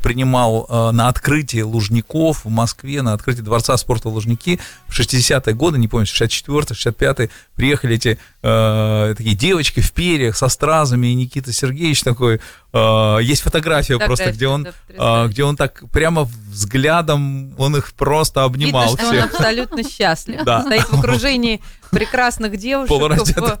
принимал э, на открытии Лужников в Москве, на открытии Дворца спорта Лужники в 60-е годы, не помню, 64-й, 65-й, приехали эти э, такие девочки в перьях со стразами, и Никита Сергеевич такой, э, есть фотография, фотография просто, где он, э, где он так прямо взглядом, он их просто обнимал Видно, всех. что он абсолютно счастлив. Да. Стоит в окружении прекрасных девушек. Полураздетых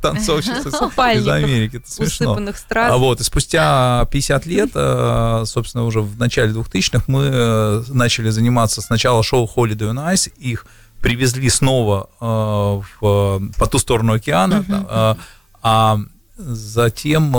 танцовщиц из Америки. Это смешно. А вот, и спустя 50 лет, э, собственно, уже в начале 2000-х мы э, начали заниматься сначала шоу Holiday on Ice, их привезли снова э, в, по ту сторону океана, uh-huh. а затем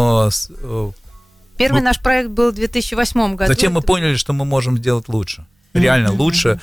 Первый ну, наш проект был в 2008 году. Затем мы поняли, что мы можем сделать лучше. Реально mm-hmm. лучше.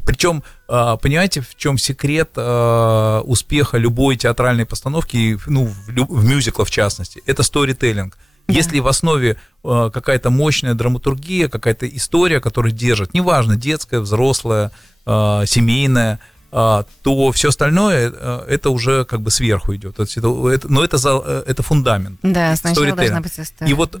Причем, а, понимаете, в чем секрет а, успеха любой театральной постановки, ну, в, мюзикла в частности, это сторителлинг. Да. Если в основе а, какая-то мощная драматургия, какая-то история, которая держит, неважно, детская, взрослая, семейная, а, то все остальное э, это уже как бы сверху идет. Но это, за, э, это фундамент. Да, сначала должна быть история. И вот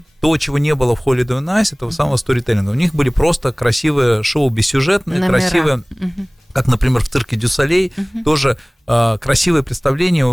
то, чего не было в Holiday Nice, этого самого сторителлинга. У них были просто красивые шоу бессюжетные, Номера. красивые, угу. Как, например, в цирке Дюсалей, угу. тоже э, красивое представление,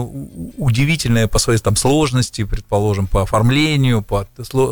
удивительное по своей там сложности, предположим, по оформлению, по,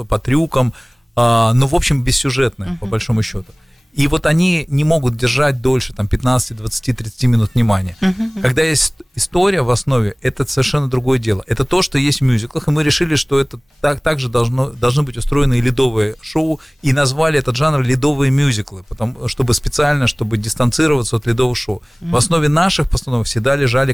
по трюкам, э, но, в общем, бессюжетное, угу. по большому счету. И вот они не могут держать дольше там 15, 20, 30 минут внимания. Uh-huh. Когда есть история в основе, это совершенно другое дело. Это то, что есть в мюзиклах, и мы решили, что это так, также должно, должны быть устроены и ледовые шоу, и назвали этот жанр ледовые мюзиклы, потому, чтобы специально, чтобы дистанцироваться от ледового шоу. Uh-huh. В основе наших постановок всегда лежали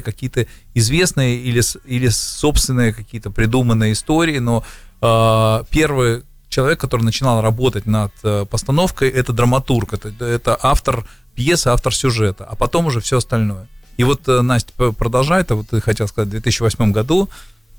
какие-то известные или, или собственные какие-то придуманные истории, но э, первые человек, который начинал работать над э, постановкой, это драматург, это, это автор пьесы, автор сюжета, а потом уже все остальное. И вот э, Настя продолжает, а вот ты хотел сказать, в 2008 году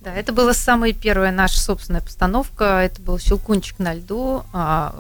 да, это была самая первая наша собственная постановка. Это был «Щелкунчик на льду». А,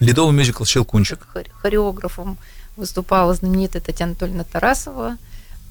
Ледовый мюзикл «Щелкунчик». Хореографом выступала знаменитая Татьяна Анатольевна Тарасова,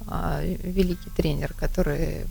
а, великий тренер, который,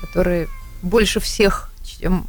который больше всех, чем,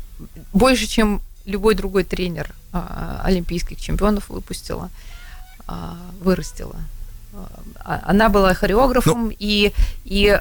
больше, чем любой другой тренер а, олимпийских чемпионов выпустила, а, вырастила. А, она была хореографом, ну, и, и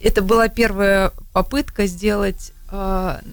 это была первая попытка сделать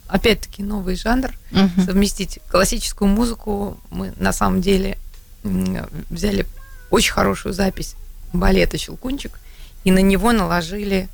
опять-таки новый жанр, угу. совместить классическую музыку. Мы на самом деле взяли очень хорошую запись балета «Щелкунчик» и на него наложили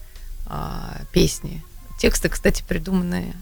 песни. Тексты, кстати, придуманные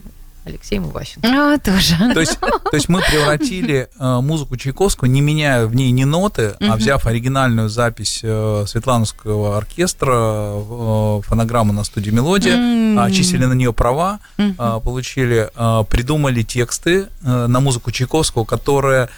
Алексеем Иващенко. А, тоже. То есть, то есть мы превратили э, музыку Чайковского, не меняя в ней ни ноты, а взяв оригинальную запись э, Светлановского оркестра, э, фонограмму на студии «Мелодия», очистили на нее права, э, получили, э, придумали тексты э, на музыку Чайковского, которая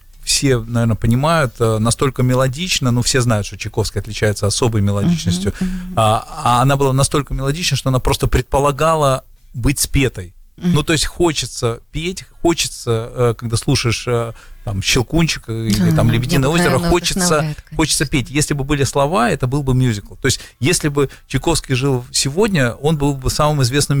все, наверное, понимают, настолько мелодично, ну, все знают, что Чайковская отличается особой мелодичностью, uh-huh, uh-huh. А, а она была настолько мелодична, что она просто предполагала быть спетой. Ну, то есть хочется петь, хочется, э, когда слушаешь э, там Щелкунчик или там Лебединое озеро, хочется, хочется петь. Если бы были слова, это был бы мюзикл. То есть, если бы Чайковский жил сегодня, он был бы самым известным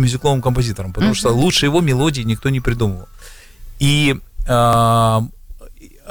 мюзикловым композитором, потому что лучше его мелодии никто не придумывал. И э,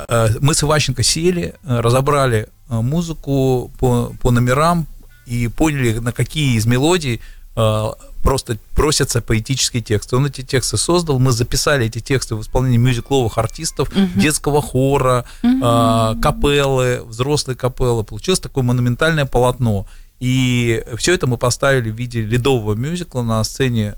э, мы с Иващенко сели, разобрали музыку по, по номерам и поняли, на какие из мелодий э, просто просятся поэтические тексты. Он эти тексты создал, мы записали эти тексты в исполнении мюзикловых артистов, угу. детского хора, угу. э, капеллы, взрослые капеллы. Получилось такое монументальное полотно. И все это мы поставили в виде ледового мюзикла на сцене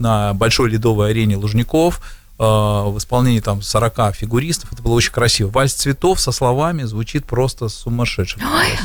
на большой ледовой арене Лужников – в исполнении там 40 фигуристов. Это было очень красиво. Вальс цветов со словами звучит просто сумасшедшим.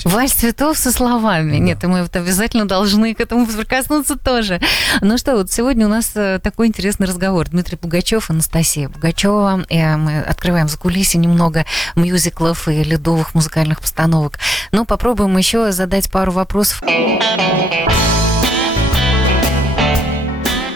вальс цветов со словами. Да. Нет, мы вот обязательно должны к этому прикоснуться тоже. Ну что, вот сегодня у нас э, такой интересный разговор. Дмитрий Пугачев, Анастасия Пугачева. И э, мы открываем за кулиси немного мюзиклов и ледовых музыкальных постановок. Ну, попробуем еще задать пару вопросов.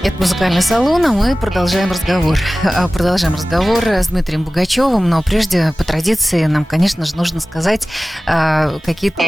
Это музыкальный салон, а мы продолжаем разговор. А, продолжаем разговор с Дмитрием Бугачевым, но прежде по традиции нам, конечно же, нужно сказать а, какие-то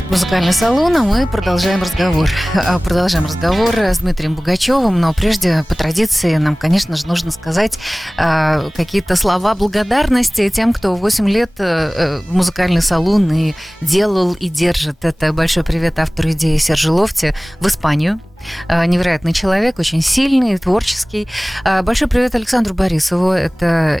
это музыкальный салон, а мы продолжаем разговор. А, продолжаем разговор с Дмитрием Бугачевым, но прежде по традиции нам, конечно же, нужно сказать а, какие-то слова благодарности тем, кто 8 лет а, музыкальный салон и делал и держит. Это большой привет автору идеи Сержи Лофти в Испанию. Э, невероятный человек, очень сильный, творческий. Э, большой привет Александру Борисову. Это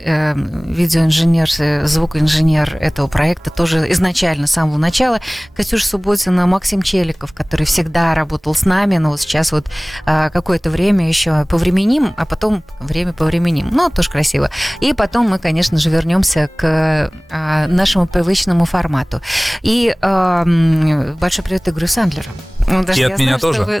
э, видеоинженер, звукоинженер этого проекта, тоже изначально, с самого начала. Катюша Субботина, Максим Челиков, который всегда работал с нами, но вот сейчас вот какое-то время еще повременим, а потом время повременим. Ну, тоже красиво. И потом мы, конечно же, вернемся к нашему привычному формату. И большой привет Игорю Сандлеру. Ну, и от меня тоже. Вы...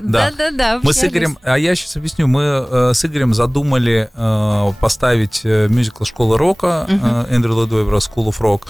Да. да, да, Мы с Игорем, а я сейчас объясню, мы э, с Игорем задумали э, поставить э, мюзикл «Школа рока» э, Эндрю Ледуэвера «School of Rock».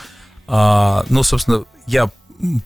Э, ну, собственно, я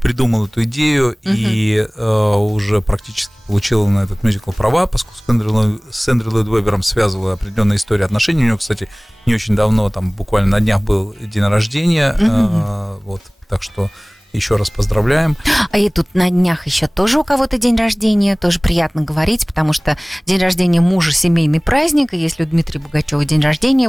придумал эту идею uh-huh. и э, уже практически получил на этот мюзикл права, поскольку с Эндрю, с Эндрю Ллойд Вебером связывала определенная история отношений. У него, кстати, не очень давно, там буквально на днях был день рождения, uh-huh. э, вот, так что еще раз поздравляем. А и тут на днях еще тоже у кого-то день рождения, тоже приятно говорить, потому что день рождения мужа семейный праздник, и если у Дмитрия Бугачева день рождения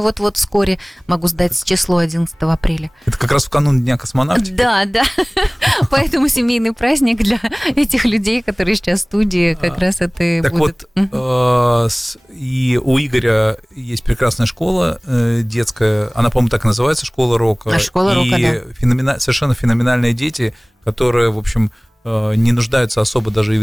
вот-вот вскоре, могу сдать число 11 апреля. Это как раз в канун Дня космонавтики? Да, да. Поэтому семейный праздник для этих людей, которые сейчас в студии, как а, раз это и так вот, э, и у Игоря есть прекрасная школа э, детская, она, по-моему, так и называется, школа рока. А школа рока, да. совершенно феноменальные дети, дети, которые, в общем, э, не нуждаются особо даже и в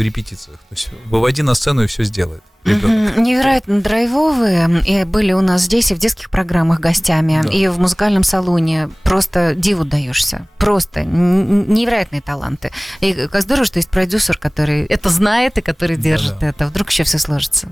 репетициях. То есть выводи на сцену и все сделает. Угу. Невероятно драйвовые. И были у нас здесь и в детских программах гостями, да. и в музыкальном салоне. Просто диву даешься. Просто невероятные таланты. И как здорово, что есть продюсер, который это знает и который держит да, да. это. Вдруг еще все сложится.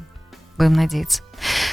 Будем надеяться.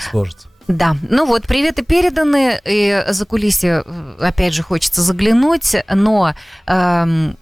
Сложится. Да, ну вот, приветы переданы, и за кулисье, опять же, хочется заглянуть, но эм,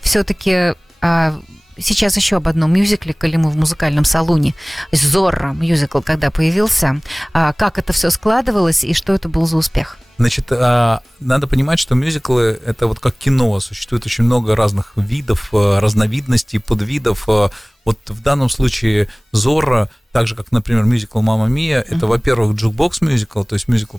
все-таки э, сейчас еще об одном мюзикле, коли мы в музыкальном салоне. Зорро мюзикл, когда появился, э, как это все складывалось и что это был за успех? Значит, а, надо понимать, что мюзиклы это вот как кино, существует очень много разных видов, э, разновидностей, подвидов. Э, вот в данном случае Зорро так же, как, например, мюзикл «Мама Мия», uh-huh. это, во-первых, jukebox-мюзикл, то есть мюзикл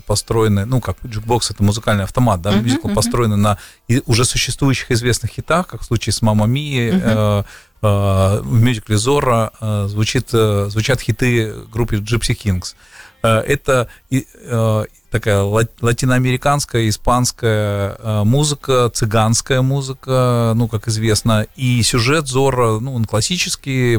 построенный, ну, как jukebox — это музыкальный автомат, да, uh-huh, мюзикл uh-huh. построенный на уже существующих известных хитах, как в случае с «Мама Мия», uh-huh. э, э, в мюзикле «Зорро» э, звучит, э, звучат хиты группы Gypsy Kings. Э, это э, такая латиноамериканская, испанская э, музыка, цыганская музыка, ну, как известно, и сюжет Зора, ну, он классический,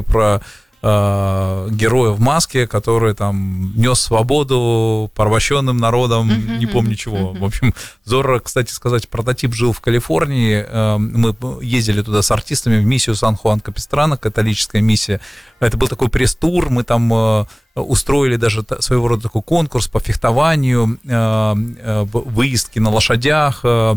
про э, героя в маске, который там нес свободу порабощенным народам, mm-hmm. не помню чего. Mm-hmm. В общем, Зорро, кстати сказать, прототип жил в Калифорнии. Э, мы ездили туда с артистами в миссию Сан-Хуан Капистрана, католическая миссия. Это был такой пресс-тур, мы там э, устроили даже своего рода такой конкурс по фехтованию, э, э, выездки на лошадях, э,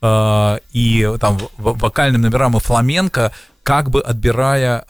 э, и там вокальным номерам и фламенко, как бы отбирая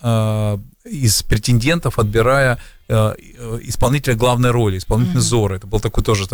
из претендентов, отбирая э, исполнителя главной роли, исполнителя mm-hmm. Зора. Это было такое тоже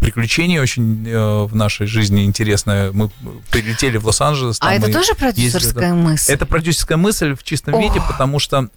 приключение очень в нашей жизни интересное. Мы прилетели в Лос-Анджелес. А это тоже продюсерская ездили, мысль? Это продюсерская мысль в чистом Ох. виде, потому что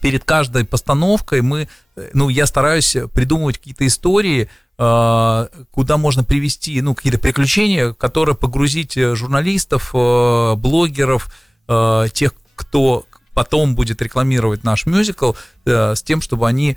перед каждой постановкой мы, ну, я стараюсь придумывать какие-то истории, куда можно привести, ну, какие-то приключения, которые погрузить э, журналистов, э, блогеров, э, тех, кто потом будет рекламировать наш мюзикл, с тем, чтобы они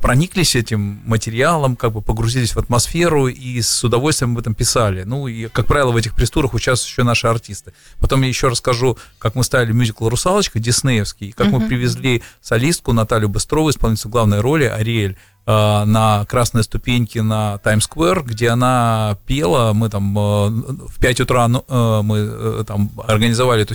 прониклись этим материалом, как бы погрузились в атмосферу и с удовольствием об этом писали. Ну, и, как правило, в этих престурах участвуют еще наши артисты. Потом я еще расскажу, как мы ставили мюзикл «Русалочка» диснеевский, как uh-huh. мы привезли солистку Наталью Быстрову, исполнительницу главной роли, Ариэль, Э, на красной ступеньке на Таймс-сквер, где она пела, мы там э, в 5 утра ну, э, мы там организовали эту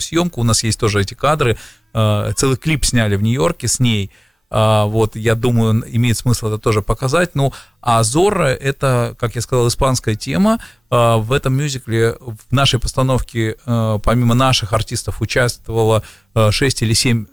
съемку, у нас есть тоже эти кадры, целый клип сняли в Нью-Йорке с ней, вот, я думаю, имеет смысл это тоже показать. Ну, а Зорро — это, как я сказал, испанская тема. А, в этом мюзикле, в нашей постановке, а, помимо наших артистов, участвовало 6 или 7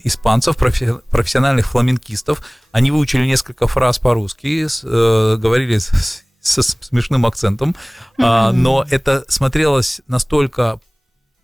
испанцев, профессиональных фламенкистов. Они выучили несколько фраз по-русски, э, говорили со смешным акцентом, но это смотрелось настолько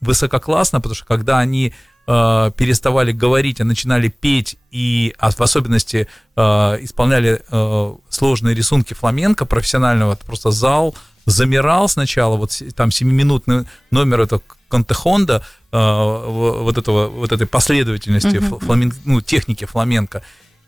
высококлассно, потому что когда они э, переставали говорить, а начинали петь и а в особенности э, исполняли э, сложные рисунки фламенко профессионального, просто зал замирал сначала, вот там 7-минутный номер это Контехонда, э, вот, этого, вот этой последовательности uh-huh. фламен, ну, техники фламенко.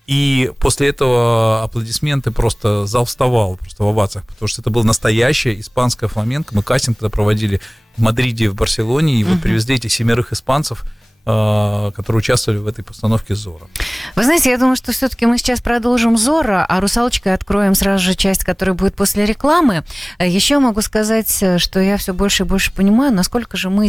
И после этого аплодисменты просто зал вставал просто в овациях, потому что это было настоящее испанское фламенко. Мы кастинг тогда проводили в Мадриде, в Барселоне, и uh-huh. вот привезли этих семерых испанцев – которые участвовали в этой постановке Зора. Вы знаете, я думаю, что все-таки мы сейчас продолжим Зора, а русалочкой откроем сразу же часть, которая будет после рекламы. Э, Еще могу сказать, э, что я все больше и больше понимаю, насколько же мы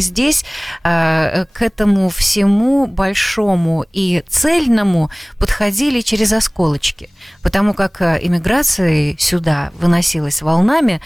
здесь к этому всему большому и цельному подходили через осколочки. Потому как иммиграция сюда выносилась волнами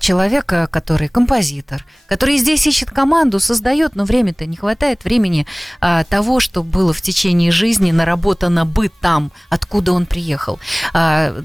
человека, который композитор, который здесь ищет команду, создает, но время-то не хватает времени плане а, того, что было в течение жизни наработано бы там, откуда он приехал. А,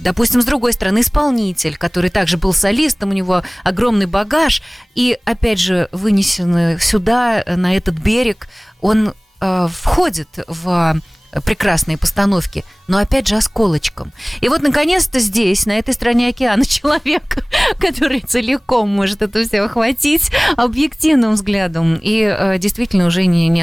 допустим, с другой стороны, исполнитель, который также был солистом, у него огромный багаж, и, опять же, вынесенный сюда, на этот берег, он а, входит в прекрасные постановки, но опять же осколочком. И вот наконец-то здесь, на этой стороне океана, человек, который целиком может это все охватить объективным взглядом и э, действительно уже не, не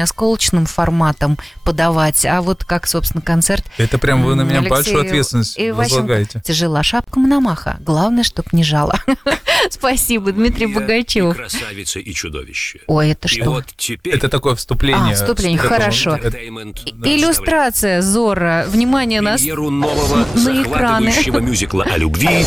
осколочным форматом подавать, а вот как, собственно, концерт. Это прям вы на меня Алексею большую ответственность возлагаете. Тяжела шапка Мономаха. Главное, чтоб не жало. Спасибо, Дмитрий Богачев. красавица и чудовище. Ой, это что? вот теперь... Это такое вступление. А, вступление, хорошо. Иллюстрация Зора. Внимание на, нового на экраны. мюзикла о любви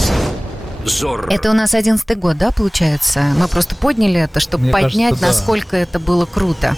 Зорро. Это у нас одиннадцатый год, да, получается? Мы просто подняли это, чтобы Мне поднять, кажется, насколько да. это было круто.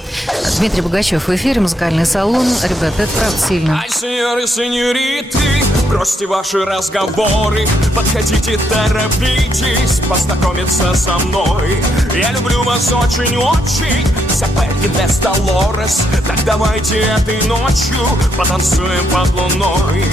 Дмитрий Богачев в эфире, музыкальный салон. Ребята, это правда сильно. Ай, сеньоры, сеньориты, бросьте ваши разговоры, подходите, торопитесь, познакомиться со мной. Я люблю вас очень-очень, Сапель и Долорес, так давайте этой ночью потанцуем под луной.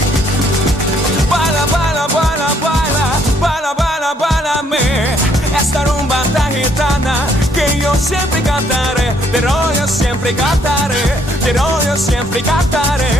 Baila, baila me. Esta rumba tan gitana que yo siempre cantaré. Pero yo siempre cantaré, pero yo siempre cantaré.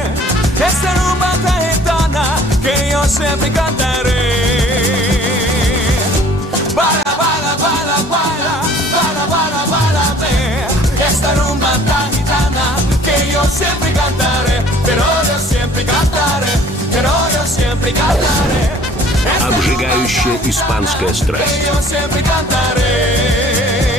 Esta rumba tan gitana que yo siempre cantaré. Baila, baila, baila, baila, baila, baila me. Esta rumba tan gitana que yo siempre cantaré. Pero yo siempre cantaré Обжигающая испанская страсть.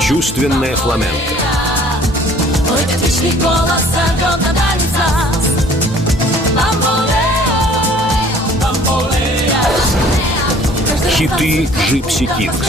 Чувственная фламенко. Хиты Джипси Кингс.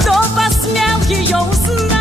Кто посмел ее узнать?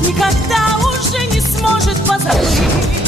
Никогда уже не сможет позабыть.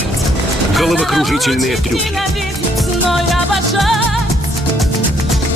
Головокружительные трюки.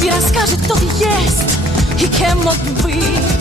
и расскажет, кто ты есть и кем мог бы быть.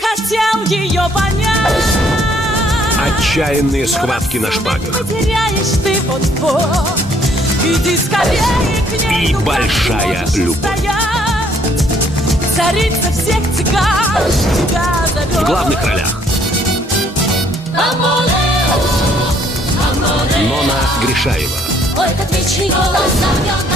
хотел ее понять. Отчаянные схватки на шпагах. Потеряешь ты вот-вот. Иди скорее к ней. И большая любовь. Царица всех цыган тебя зовет. В главных ролях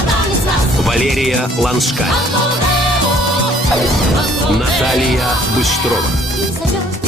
танец нас. Валерия Ланская. Наталья Быстрова.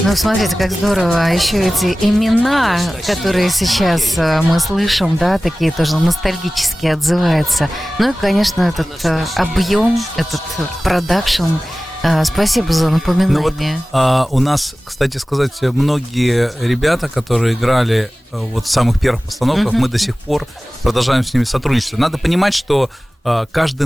Ну, смотрите, как здорово. А еще эти имена, которые сейчас э, мы слышим, да, такие тоже ностальгически отзываются. Ну и, конечно, этот э, объем, этот продакшн. А, спасибо за напоминание. Ну, вот, а, у нас, кстати сказать, многие ребята, которые играли вот в самых первых постановках, uh-huh. мы до сих пор продолжаем с ними сотрудничать. Надо понимать, что а, каждый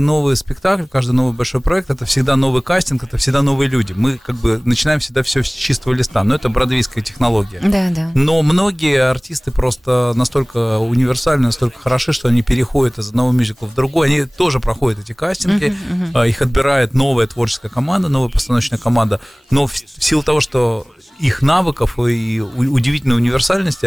новый спектакль, каждый новый большой проект это всегда новый кастинг, это всегда новые люди. Мы как бы начинаем всегда все с чистого листа, но это бродвейская технология. Да, да. Но многие артисты просто настолько универсальны, настолько хороши, что они переходят из одного мюзикла в другой. Они тоже проходят эти кастинги, uh-huh, uh-huh. их отбирает новая творческая команда, новая постановочная команда. Но в, в силу того, что их навыков и удивительной универсальности,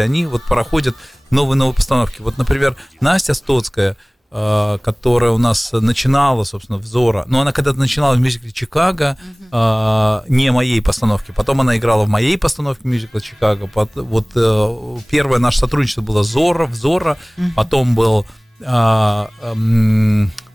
они вот проходят новые-новые постановки. Вот, например, Настя Стоцкая – Э, которая у нас начинала, собственно, взора. Но она когда-то начинала в мюзикле Чикаго, uh-huh. не моей постановки. Потом она играла в моей постановке мюзикла Чикаго. Вот э, первое наше сотрудничество было Зора, в Зора. Uh-huh. Потом был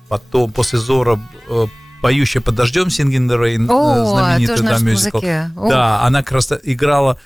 потом после Зора поющая под дождем Singing the Rain, О, знаменитый да, мюзикл. Да, она как раз играла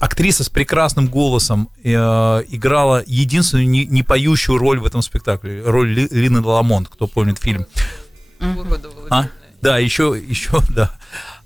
актриса с прекрасным голосом э, играла единственную не, не поющую роль в этом спектакле, роль Ли, Лины Ламонт, кто помнит фильм. А? Да, еще, еще, да.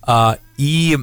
А, и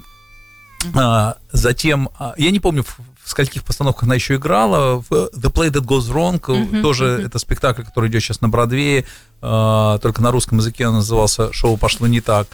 а, затем, а, я не помню, в, скольких постановках она еще играла. В The Play That Goes Wrong, uh-huh, тоже uh-huh. это спектакль, который идет сейчас на Бродвее, а, только на русском языке он назывался «Шоу пошло не так».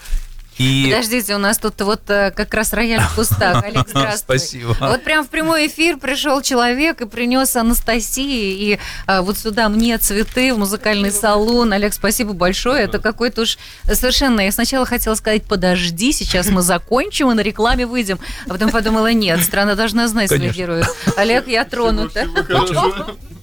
И... Подождите, у нас тут вот э, как раз рояль в кустах. Олег, здравствуй. Спасибо. Вот прям в прямой эфир пришел человек и принес Анастасии и а, вот сюда мне цветы в музыкальный салон. Олег, спасибо большое. Это какой-то уж совершенно... Я сначала хотела сказать, подожди, сейчас мы закончим и на рекламе выйдем. А потом подумала, нет, страна должна знать своих героев. Олег, я тронута.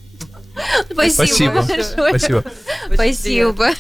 Спасибо. Спасибо. Спасибо.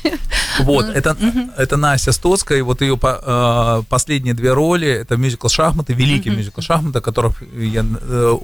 Вот, это, это Настя Стоцкая, и вот ее э, последние две роли, это мюзикл «Шахматы», великий мюзикл «Шахматы», о котором я, э,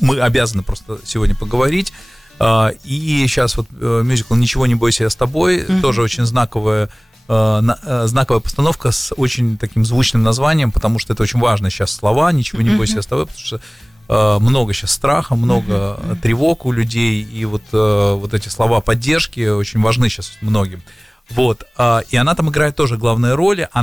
мы обязаны просто сегодня поговорить. Э, и сейчас вот мюзикл «Ничего не бойся, я с тобой», тоже очень знаковая знаковая постановка с очень таким звучным названием, потому что это очень важно сейчас слова. «Ничего не бойся, я с тобой», потому что Э, много сейчас страха, много uh-huh. тревог у людей, и вот, э, вот эти слова поддержки очень важны сейчас многим. Вот, а, и она там играет тоже главные роли, а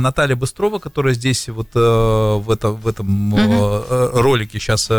Наталья Быстрова, которая здесь вот э, в, это, в этом uh-huh. ролике сейчас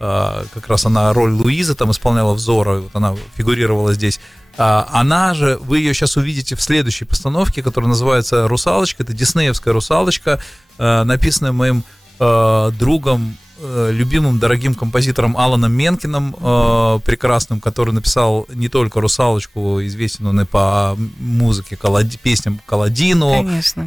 как раз она роль Луизы там исполняла взора, вот она фигурировала здесь. А, она же, вы ее сейчас увидите в следующей постановке, которая называется «Русалочка». Это диснеевская «Русалочка», написанная моим другом Э, любимым, дорогим композитором Аланом Менкиным, э, прекрасным, который написал не только «Русалочку», известен он и по музыке, колоди, песням Каладину, конечно,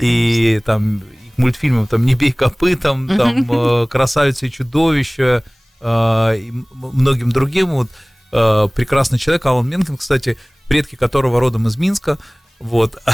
и там мультфильмам там «Не бей копытом», там э, «Красавица и чудовище», э, и многим другим. Вот, э, прекрасный человек, Алан Менкин, кстати, предки которого родом из Минска, вот.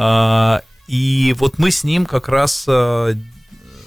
А, и вот мы с ним как раз э,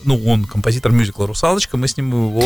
ну, он композитор мюзикла «Русалочка», мы с ним его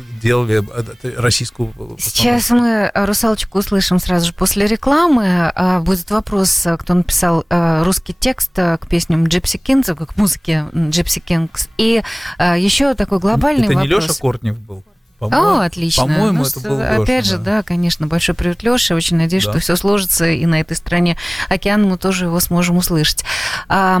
делали, э, российскую Сейчас мы «Русалочку» услышим сразу же после рекламы. А, будет вопрос, кто написал э, русский текст э, к песням Gipsy Kings, к музыке Gipsy Kings. И еще такой глобальный Это вопрос. Это не Леша Кортнев был? О, отлично. По-моему, ну, это был Опять Леша, же, да. да, конечно, большой привет Леше. Очень надеюсь, да. что все сложится, и на этой стороне океана мы тоже его сможем услышать. А,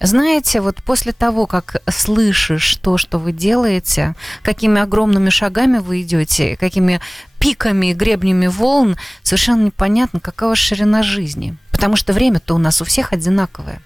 знаете, вот после того, как слышишь то, что вы делаете, какими огромными шагами вы идете, какими пиками и гребнями волн, совершенно непонятно, какова ширина жизни. Потому что время-то у нас у всех одинаковое.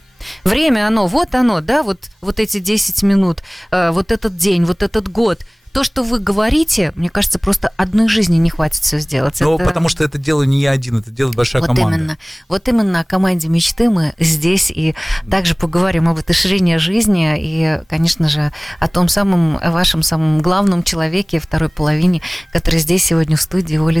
Время оно, вот оно, да, вот, вот эти 10 минут, э, вот этот день, вот этот год – то, что вы говорите, мне кажется, просто одной жизни не хватит все сделать. Ну, это... потому что это дело не я один, это делает большая вот команда. Именно. Вот именно о команде мечты мы здесь и также поговорим об этой ширине жизни и, конечно же, о том самом вашем самом главном человеке второй половине, который здесь сегодня в студии волей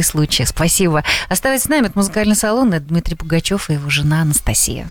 случая. Спасибо. Оставайтесь с нами. Это музыкальный салон. Это Дмитрий Пугачев и его жена Анастасия.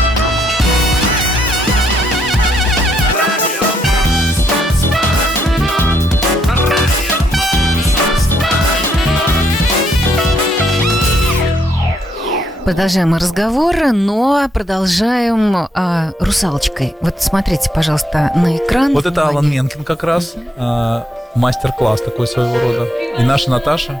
Продолжаем разговор, но продолжаем а, русалочкой. Вот смотрите, пожалуйста, на экран. Вот это Алан Менкин как раз, а, мастер-класс такой своего рода. И наша Наташа.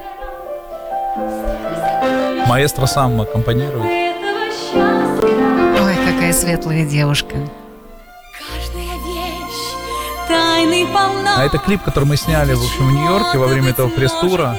Маэстро сам аккомпанирует. Ой, какая светлая девушка. А это клип, который мы сняли, в общем, в Нью-Йорке во время этого пресс-тура.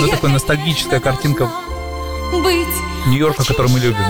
Ну, такая ностальгическая картинка Нью-Йорка, который мы любим.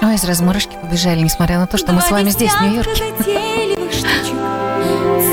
Ой, сразу мурашки побежали, несмотря на то, что мы с вами здесь, в Нью-Йорке.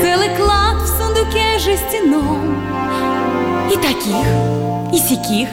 Целый клад в сундуке жестяном. И таких, и сяких,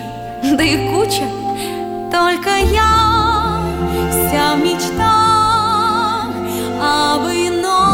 да и куча. Только я вся в мечтах об ином.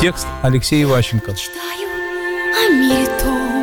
Текст Алексей Иващенко. Мечтаю о мире том.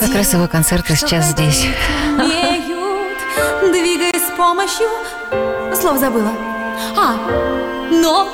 Как раз его концерты сейчас здесь. Умеют, двигаясь с помощью... Слово забыла. А, ног.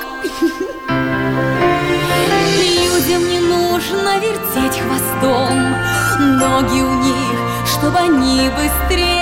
Людям не нужно вертеть хвостом. Ноги у них, чтобы они быстрее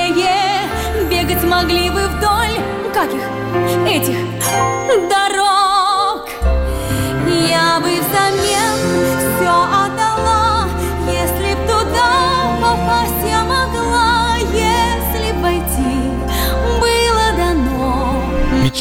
бегать могли бы вдоль каких этих дорог. Я бы взамен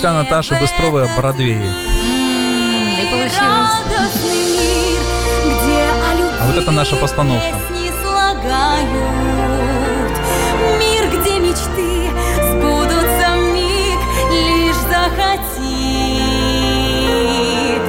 Мечта Наташи Быстровой о Бродвее. И получилось. А вот это наша постановка. Мир, где мечты сбудутся в миг, лишь захоти.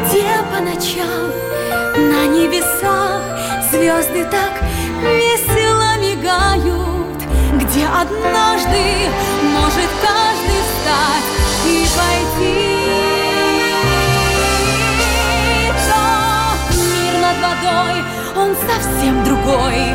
Где по ночам на небесах звезды так весело мигают, где однажды может каждый встать совсем другой.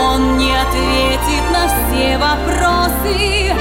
Он не ответит на все вопросы.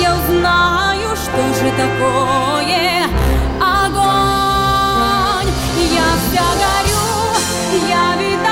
Я узнаю, что же такое огонь. Я вся горю, я ведь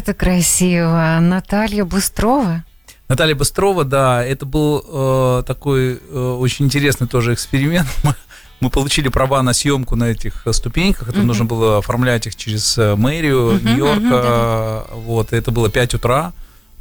это красиво. Наталья Быстрова. Наталья Быстрова, да, это был э, такой э, очень интересный тоже эксперимент. Мы, мы получили права на съемку на этих э, ступеньках. Это Мгм. нужно было оформлять их через э, мэрию Мгм, Нью-Йорка. мгм, да-да. Вот, это было 5 утра,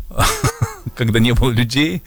когда не было людей.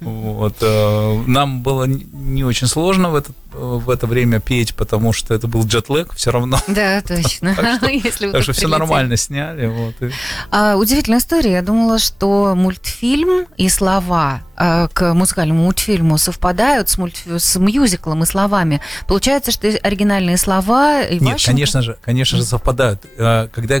Вот, э, нам было не- очень сложно в это, в это время петь, потому что это был джетлэг все равно. Да, точно. Так что- Если вы Так тут что все нормально сняли. Вот, и- А, удивительная история. Я думала, что мультфильм и слова а, к музыкальному мультфильму совпадают с, мюзиклом и словами. Получается, что оригинальные слова и Нет, конечно же, конечно же совпадают. Э, Когда я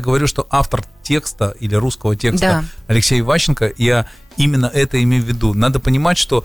говорю, что автор текста или русского текста Да. Алексей Иващенко, я именно это имею в виду. Надо понимать, что э,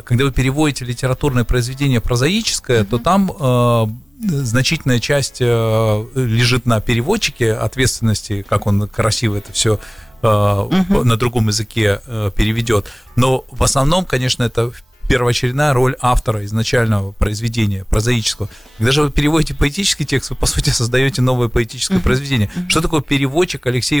когда вы переводите литературное произведение прозаическое, то там э, значительная часть э, лежит на переводчике ответственности, как он красиво это все на другом языке э, переведет. Но в основном, конечно, это первоочередная роль автора изначального произведения, прозаического. Когда же вы переводите поэтический текст, вы, по сути, создаете новое поэтическое uh-huh. произведение. Uh-huh. Что такое переводчик Алексей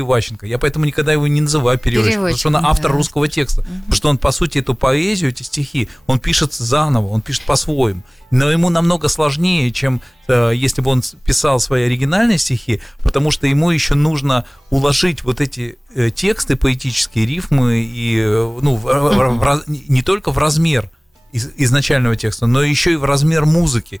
Иващенко? Я поэтому никогда его не называю переводчиком, потому что он автор да. русского текста. Uh-huh. Потому что он, по сути, эту поэзию, эти стихи, он пишет заново, он пишет по-своему. Но ему намного сложнее, чем э, если бы он писал свои оригинальные стихи, потому что ему еще нужно уложить вот эти э, тексты, поэтические рифмы, и, э, ну, в, в, в, не только в размер, из, изначального текста, но еще и в размер музыки,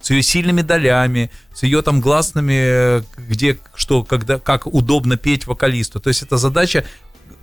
с ее сильными долями, с ее там гласными, где что, когда, как удобно петь вокалисту. То есть это задача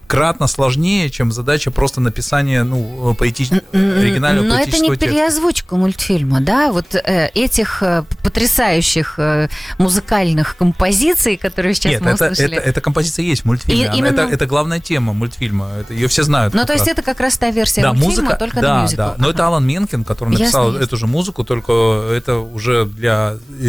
кратно сложнее, чем задача просто написания ну, поэтич... оригинального Но это не переозвучка мультфильма, да? Вот э, этих э, потрясающих э, музыкальных композиций, которые сейчас Нет, мы это, услышали. Это, эта композиция есть в мультфильме. И, именно... это, это главная тема мультфильма. Это, ее все знают. Ну, то есть раз. это как раз та версия да, мультфильма, музыка, только да, на мюзикл. Да, но это Алан Менкин, который написал ясно, эту ясно. же музыку, только это уже для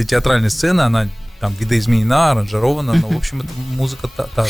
театральной сцены, она там видоизменена, аранжирована, но, в общем, это музыка та, та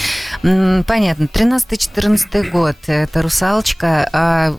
Понятно. 13-14 год – это «Русалочка». А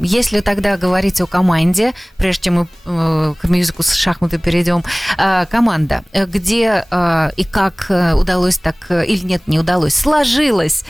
если тогда говорить о команде, прежде чем мы э, к мюзику с шахматы перейдем, а, команда, где а, и как э, удалось так, э, или нет, не удалось, сложилось,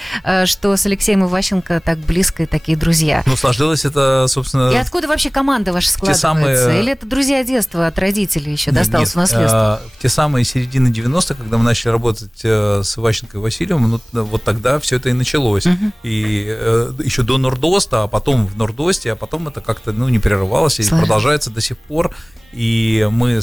что с Алексеем Иващенко так близко и такие друзья? Ну, сложилось это, собственно... И откуда вообще команда ваша складывается? Самые... Или это друзья детства от родителей еще досталось в наследство? Те самые середины 90-х, когда мы начали работать э, с Иващенко и Васильевым, ну, вот тогда все это и началось. Uh-huh. И э, еще до Нордоста, а потом в Нордосте, а потом это как-то ну, не прерывалось и Слава. продолжается до сих пор. И мы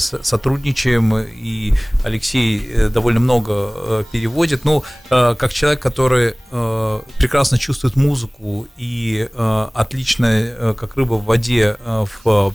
сотрудничаем, и Алексей э, довольно много э, переводит. Ну, э, как человек, который э, прекрасно чувствует музыку и э, отлично, как рыба в воде, в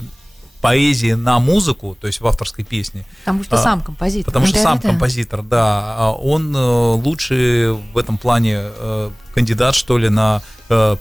поэзии на музыку, то есть в авторской песне. Потому что а, сам композитор. Потому что да, сам да, композитор, да. А он э, лучший в этом плане э, кандидат, что ли, на э,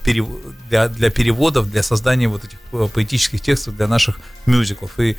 для, для переводов, для создания вот этих поэтических текстов для наших мюзиклов. И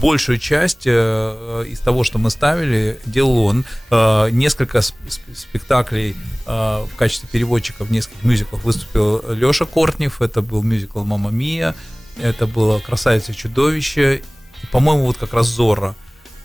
большую часть из того, что мы ставили, делал он. Несколько спектаклей в качестве переводчика в нескольких мюзиклах выступил Леша Кортнев. Это был мюзикл «Мама Мия». Это было «Красавица и чудовище». По-моему, вот как раз «Зора».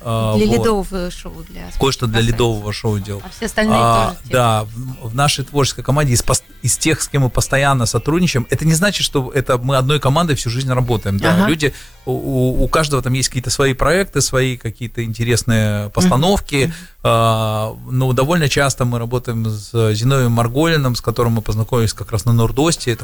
Для вот. ледового шоу. Для Кое-что для ледового шоу делал. А все остальные а, тоже? Да, в, в нашей творческой команде из, из тех, с кем мы постоянно сотрудничаем, это не значит, что это мы одной командой всю жизнь работаем. Да, ага. люди, у, у каждого там есть какие-то свои проекты, свои какие-то интересные постановки. Mm-hmm. А, ну, довольно часто мы работаем с Зиновием Марголиным, с которым мы познакомились как раз на Нордосте. Это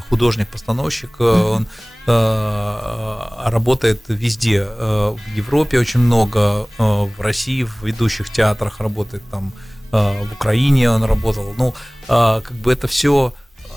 художник-постановщик. Mm-hmm. Он а, работает везде. А, в Европе очень много, в России, в ведущих театрах работает там, в Украине он работал. Ну, а, как бы это все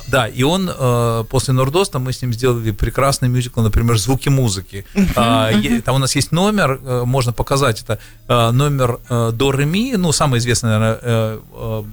да, и он э, после Нордоста мы с ним сделали прекрасный мюзикл, например, «Звуки музыки». Uh-huh, Там у нас есть номер, э, можно показать, это э, номер э, до ре ми, ну, самая известная, наверное, э, э,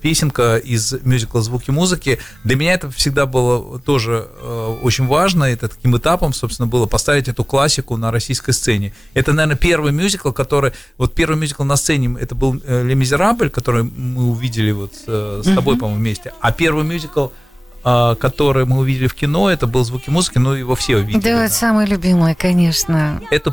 песенка из мюзикла «Звуки музыки». Для меня это всегда было тоже э, очень важно. Это таким этапом, собственно, было поставить эту классику на российской сцене. Это, наверное, первый мюзикл, который... Вот первый мюзикл на сцене, это был «Ле Мизерабль», который мы увидели вот с тобой, по-моему, вместе. А первый мюзикл а, который мы увидели в кино, это был звуки музыки, ну его все увидели. Да, это самый любимый, конечно. Эту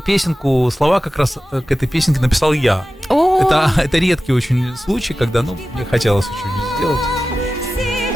песенку, слова как раз э, к этой песенке написал я. О! Это, это редкий очень случай, когда, ну, мне хотелось очень сделать.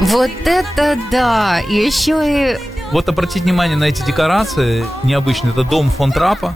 Вот это да! Еще и... Вот обратите внимание на эти декорации необычные. Это дом фон Трапа.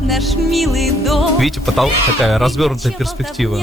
Наш милый дом. Видите, потол... такая развернутая перспектива.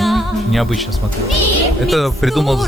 Необычно смотреть. Это придумал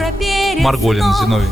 Марголин Зиновий.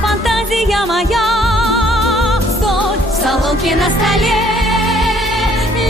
Фантазия моя, соль в салонке на столе,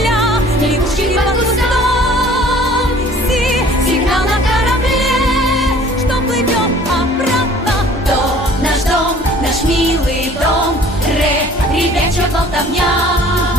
ля, лягушки под кустом, си, сигнал на корабле, что плывем обратно. Дом, наш дом, наш милый дом, ре, ребячья болтовня.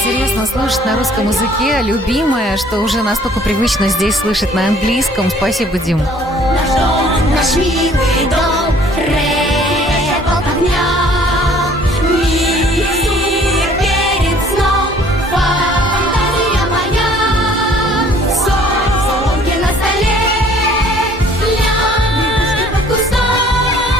интересно слушать на русском языке, любимое, что уже настолько привычно здесь слышать на английском. Спасибо, Дим. Наш милый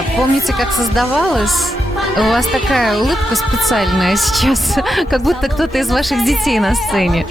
а помните, как создавалась? У вас такая улыбка специальная сейчас, как будто кто-то из ваших детей на сцене.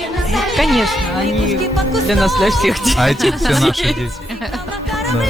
Конечно, они для нас, для всех. А эти все наши дети. Да.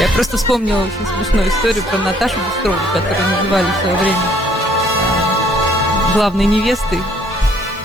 Я просто вспомнила очень смешную историю про Наташу Быстрову, которую называли в свое время а, главной невестой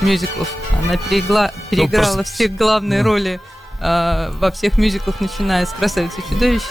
мюзиклов. Она перегла- переиграла пос- все главные роли а, во всех мюзиклах, начиная с «Красавицы и чудовища».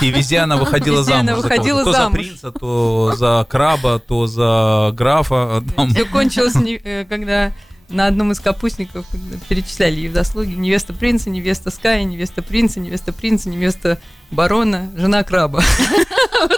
И везде она выходила Везде замуж. она за выходила то замуж. за принца, то за краба, то за графа. Там. Все кончилось, э, когда на одном из капустников перечисляли ее заслуги. Невеста принца, невеста Ская, невеста принца, невеста принца, невеста барона, жена краба.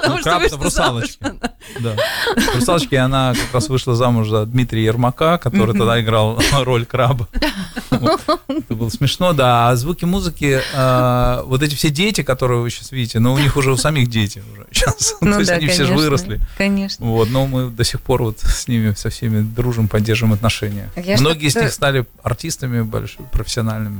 Ну, краб в русалочке. Да. В русалочке она как раз вышла замуж за Дмитрия Ермака, который тогда играл роль краба. Это было смешно, да. А звуки музыки, а, вот эти все дети, которые вы сейчас видите, ну, у них уже у самих дети уже сейчас. Ну То есть да, они все же выросли. Конечно. Вот, но мы до сих пор вот с ними, со всеми дружим, поддерживаем отношения. Я Многие из них стали артистами большими, профессиональными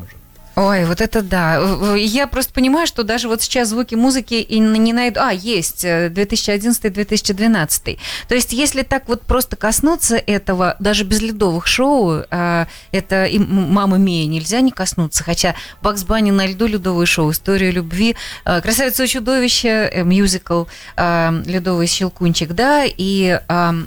уже. Ой, вот это да. Я просто понимаю, что даже вот сейчас звуки музыки и не найду. А, есть, э, 2011-2012. То есть, если так вот просто коснуться этого, даже без ледовых шоу, э, это и «Мама Мия» нельзя не коснуться, хотя «Бакс Банни на льду» ледовое шоу, «История любви», э, «Красавица и чудовище», э, мюзикл э, «Ледовый щелкунчик», да, и э,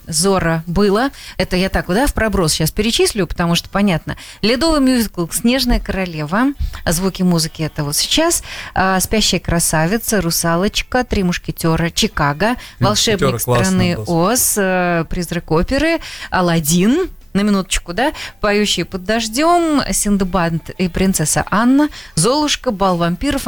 «Зора» было. Это я так, да, в проброс сейчас перечислю, потому что понятно. Ледовый мюзикл «Снежная королева», звуки музыки это вот сейчас, а, «Спящая красавица», «Русалочка», «Три мушкетера», «Чикаго», «Волшебник страны. Оз», э, «Призрак оперы», «Аладдин», на минуточку, да, «Поющие под дождем», «Синдбад и принцесса Анна», «Золушка», «Бал вампиров»,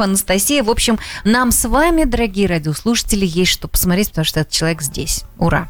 «Анастасия». В общем, нам с вами, дорогие радиослушатели, есть что посмотреть, потому что этот человек здесь. Ура!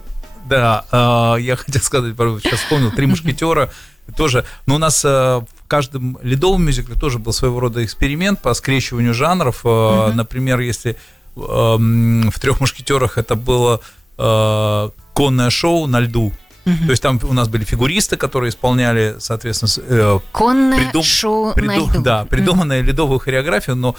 Да, а, я хотел сказать, сейчас вспомнил, «Три мушкетера» тоже, но у нас а, в каждом ледовом мюзикле тоже был своего рода эксперимент по скрещиванию жанров. А, Например, если ам, в «Трех мушкетерах» это было а, конное шоу на льду, то есть там у нас были фигуристы, которые исполняли, соответственно, э, Конное Придум- шоу на Придум- льду. Да, придуманная ледовую хореографию, но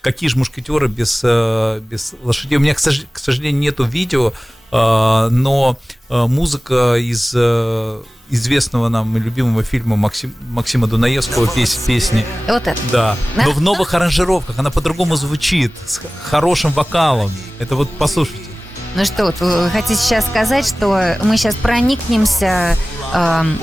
какие же мушкетеры без, э, без лошадей? У меня, к, сож- к сожалению, нету видео, э, но э, музыка из э, известного нам и любимого фильма Максим- Максима Дунаевского пес- песни. Вот это. Да, но в новых аранжировках она по-другому звучит, с хорошим вокалом. Это вот послушайте. Ну что, вот вы хотите сейчас сказать, что мы сейчас проникнемся эм,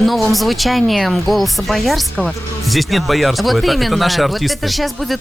новым звучанием голоса Боярского? Здесь нет Боярского, вот это, именно. это наши вот артисты. это сейчас будет...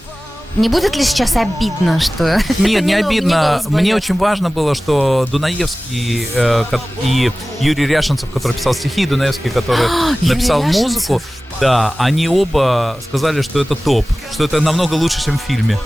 Не будет ли сейчас обидно, что... Нет, не обидно. Мне очень важно было, что Дунаевский э, и Юрий Ряшенцев, который писал стихи, и Дунаевский, который написал музыку, да, они оба сказали, что это топ, что это намного лучше, чем в фильме.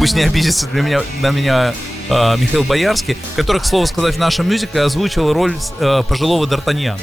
Пусть не обидится для меня, на меня э, Михаил Боярский, который, к слову сказать, в нашем мюзикле озвучил роль э, пожилого Д'Артаньяна.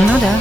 Ну да.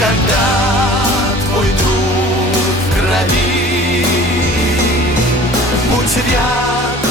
Когда твой друг в крови Будь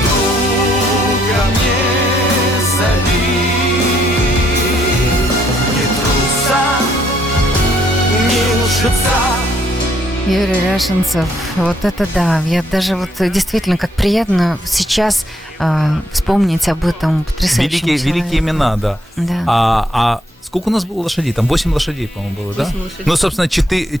Юрий Ряшенцев, вот это да. Я даже вот э, действительно как приятно сейчас э, вспомнить об этом потрясающем Великие, человеке. великие имена, да. Да. А, а сколько у нас было лошадей? Там 8 лошадей, по-моему, было, да? Лошадей. Ну, собственно, 4,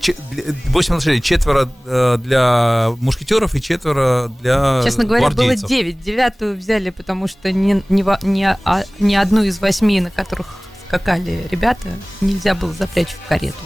8 лошадей. Четверо э, для мушкетеров и четверо для Честно говоря, гвардейцев. было 9. Девятую взяли, потому что ни, ни, ни, а, ни одну из восьми, на которых скакали ребята, нельзя было запрячь в карету.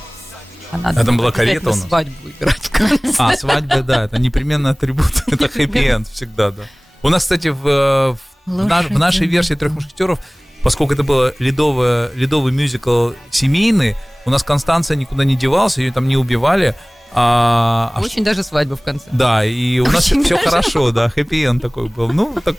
А надо а там была карета у нас? свадьбу играть. А, свадьба, да, это непременно атрибут. Это хэппи-энд всегда, да. У нас, кстати, в, в нашей версии трех мушкетеров поскольку это был ледовый, ледовый мюзикл семейный, у нас Констанция никуда не девался, ее там не убивали. А, а Очень а, даже свадьба в конце. Да, и у нас Очень все даже. хорошо, да, хэппи такой был. Ну, так,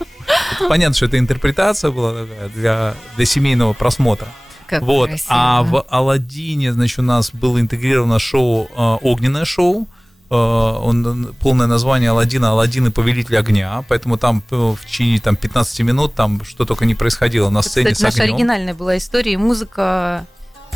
понятно, что это интерпретация была для, для семейного просмотра. Как вот. Красиво. А в Алладине, значит, у нас было интегрировано шоу, э, огненное шоу. Э, он, полное название Алладина, Алладин и Повелитель огня, поэтому там э, в течение там, 15 минут там что только не происходило на сцене кстати, с огнем. наша оригинальная была история, музыка...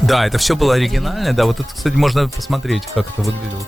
Да, это все было оригинальное, да, вот это, кстати, можно посмотреть, как это выглядело.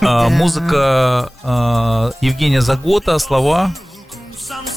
А, музыка а, Евгения Загота, слова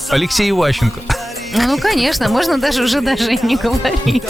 Алексей Иващенко. Ну, конечно, можно даже уже даже не говорить.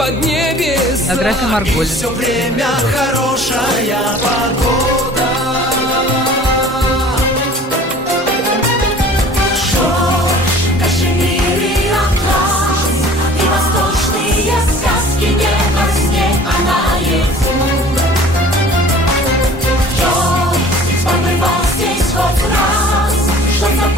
под небес. Аграфи Марголин. Все время хорошая погода.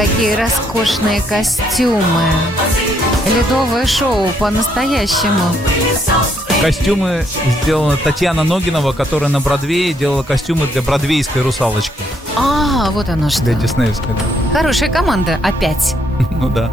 Какие роскошные костюмы. Ледовое шоу по-настоящему. Костюмы сделаны Татьяна Ногинова, которая на Бродвее делала костюмы для бродвейской русалочки. А, вот оно что. Для диснеевской, да. Хорошая команда, опять. Ну да.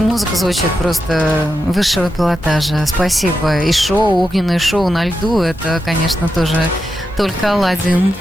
И музыка звучит просто высшего пилотажа. Спасибо. И шоу, огненное шоу на льду, это, конечно, тоже только Алладин.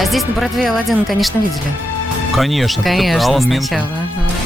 А здесь на Бродвее Алладин, конечно, видели. Конечно, конечно, Алан сначала.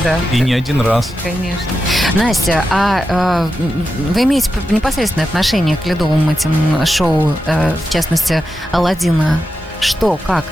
Да. И не один раз. Конечно. Настя, а э, вы имеете непосредственное отношение к ледовым этим шоу, э, в частности, Алладина? Что, как?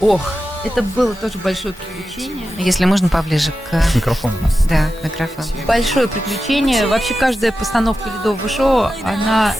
Ох, это было тоже большое приключение. Если можно, поближе к, к микрофону. Да, к микрофону. Большое приключение. Вообще каждая постановка ледового шоу, она,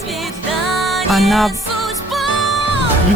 она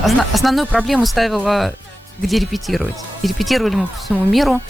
Осно, основную проблему ставила, где репетировать. И репетировали мы по всему миру.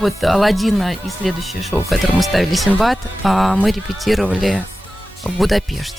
Вот Алладина и следующее шоу, которое мы ставили Синбад, а мы репетировали в Будапеште.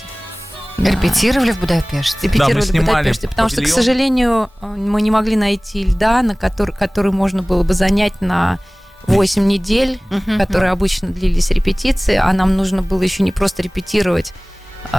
Да. Репетировали в Будапеште. Репетировали да, в Будапеште, потому павильон. что, к сожалению, мы не могли найти льда, на который, который можно было бы занять на 8 недель, которые обычно длились репетиции, а нам нужно было еще не просто репетировать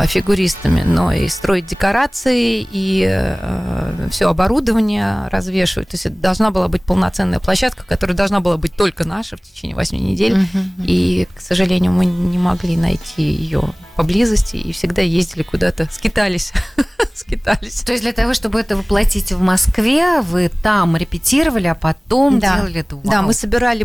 фигуристами, но и строить декорации, и э, все оборудование развешивать. То есть это должна была быть полноценная площадка, которая должна была быть только наша в течение 8 недель. Uh-huh. И, к сожалению, мы не могли найти ее поблизости и всегда ездили куда-то, скитались. скитались. То есть для того, чтобы это воплотить в Москве, вы там репетировали, а потом да. делали это Да, мы собирали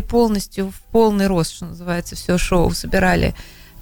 полностью в полный рост, что называется, все шоу собирали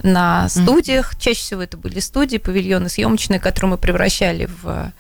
на студиях. Mm-hmm. Чаще всего это были студии, павильоны съемочные, которые мы превращали в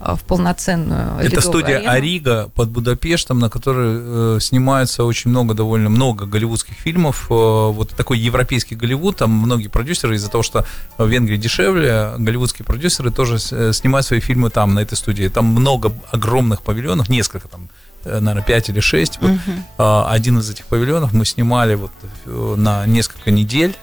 в полноценную Это студия арену. Арига под Будапештом, на которой э, снимается очень много, довольно много голливудских фильмов. Э, вот такой европейский Голливуд, там многие продюсеры, из-за того, что в Венгрии дешевле, голливудские продюсеры тоже э, снимают свои фильмы там, на этой студии. Там много огромных павильонов, несколько там э, наверное, 5 или 6. Вот, uh-huh. Один из этих павильонов мы снимали вот э, на несколько недель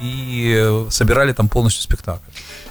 и собирали там полностью спектакль.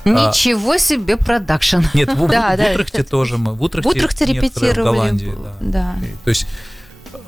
Ничего а, себе продакшн. Нет, в, да, в, да, Утрехте это... тоже мы. В Утрехте, в Утрехте репетировали. В Голландии, да. да. То есть...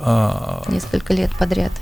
А... Несколько лет подряд.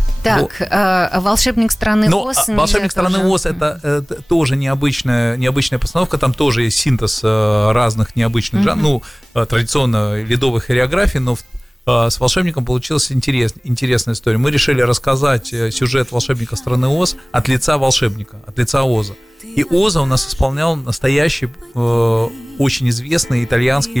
Так, э, волшебник страны Но, Оз. Волшебник страны тоже... Оз это, это тоже необычная, необычная постановка. Там тоже есть синтез э, разных необычных mm-hmm. жанров. Ну, э, традиционно ледовых хореографий, но а, с волшебником получилась интерес, интересная история. Мы решили рассказать э, сюжет волшебника страны Оз от лица волшебника, от лица Оза. И Оза у нас исполнял настоящий, э, очень известный итальянский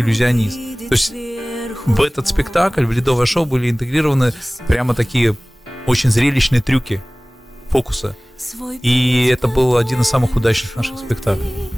иллюзионист. То есть в этот спектакль, в ледовое шоу были интегрированы прямо такие очень зрелищные трюки фокуса. И это был один из самых удачных наших спектаклей.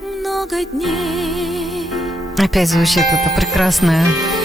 Много дней. Опять звучит это прекрасное.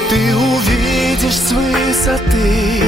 Ты увидишь с высоты,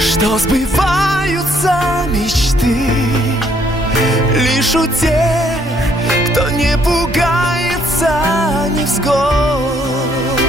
что сбываются мечты лишь у тех, кто не пугается невзгод.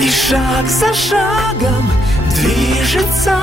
И шаг за шагом движется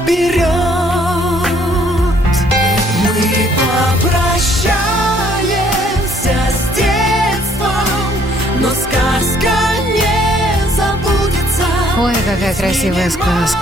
вперед. Мы попрощаемся Ой, какая красивая сказка.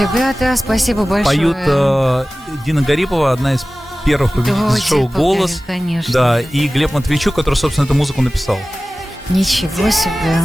Ребята, спасибо большое. Поют э, Дина Гарипова, одна из первых победителей шоу «Голос». Конечно. Да, и Глеб Матвейчук, который, собственно, эту музыку написал. Ничего себе.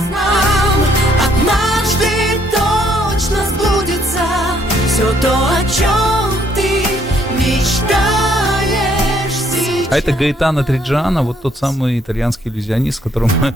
все то, о чем ты мечтаешь сейчас. А это Гаэтана Триджана, вот тот самый итальянский иллюзионист, с которым мы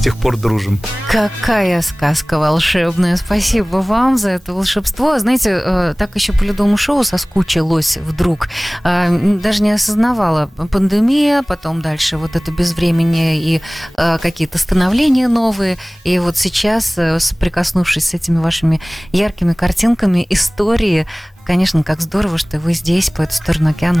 с тех пор дружим. Какая сказка волшебная. Спасибо вам за это волшебство. Знаете, э, так еще по любому шоу соскучилась вдруг. Э, даже не осознавала. Пандемия, потом дальше вот это безвременье и э, какие-то становления новые. И вот сейчас, соприкоснувшись с этими вашими яркими картинками, истории, конечно, как здорово, что вы здесь, по эту сторону океана,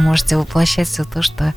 можете воплощать все то, что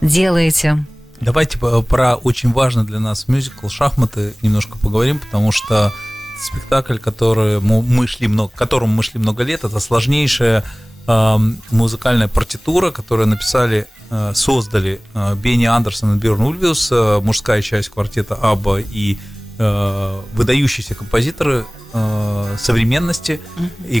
делаете. Давайте про очень важный для нас мюзикл «Шахматы» немножко поговорим, потому что спектакль, который мы шли много, которому мы шли много лет, это сложнейшая э, музыкальная партитура, которую написали, э, создали э, Бенни Андерсон и Бjörn Ульвиус, э, мужская часть квартета Абба и э, выдающиеся композиторы э, современности, mm-hmm. и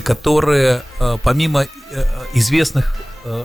которые э, помимо э, известных э,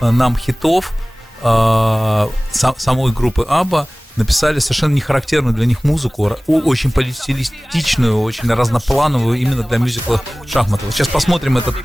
нам хитов, э, самой группы Аба написали совершенно не характерную для них музыку, очень полистилистичную, очень разноплановую именно для мюзикла шахматы. Вот сейчас посмотрим этот,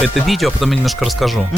это видео, а потом я немножко расскажу.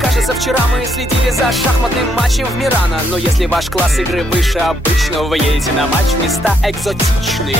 Кажется, вчера мы следили за шахматным матчем в Мирано Но если ваш класс игры выше обычного Вы едете на матч в места экзотичные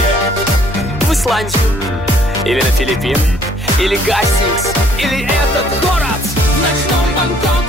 В Исландию Или на Филиппины или Гастингс, или этот город В ночном Бангкоке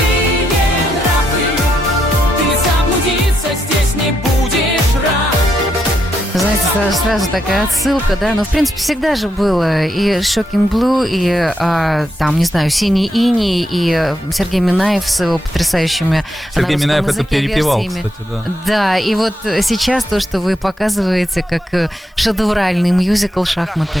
сразу, сразу такая отсылка, да, но в принципе всегда же было и Shocking Blue, и а, там, не знаю, Синий Ини, и Сергей Минаев с его потрясающими Сергей Минаев это перепевал, версиями. кстати, да. Да, и вот сейчас то, что вы показываете как э, шедевральный мюзикл «Шахматы».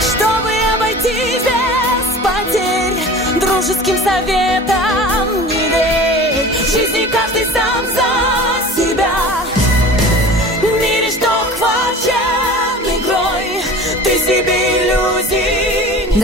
Чтобы обойтись без потерь, дружеским советом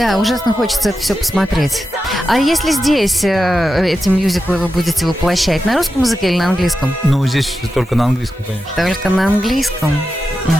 Да, ужасно хочется это все посмотреть. А если здесь э, эти мюзиклы вы будете воплощать, на русском языке или на английском? Ну, здесь только на английском, конечно. Только на английском? Угу.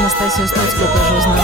Анастасию Стоцкую тоже узнала.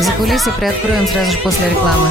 За кулисы приоткроем сразу же после рекламы.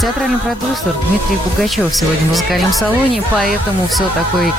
Театральный продюсер Дмитрий Бугачев сегодня в музыкальном салоне, поэтому все такой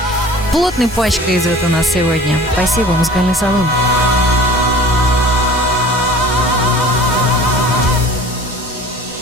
плотной пачкой идет у нас сегодня. Спасибо, музыкальный салон.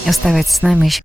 Оставайтесь с нами еще.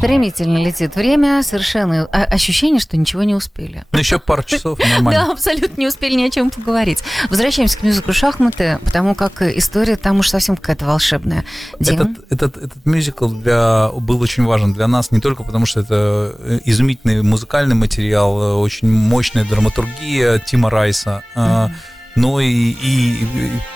Стремительно летит время, совершенно ощущение, что ничего не успели. Ну, еще пару часов, нормально. Да, абсолютно не успели ни о чем поговорить. Возвращаемся к мюзиклу «Шахматы», потому как история там уж совсем какая-то волшебная. Этот, этот, этот мюзикл для, был очень важен для нас не только потому, что это изумительный музыкальный материал, очень мощная драматургия Тима Райса, mm-hmm но и, и,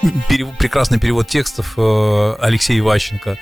и перев, прекрасный перевод текстов э, Алексея Иващенко а,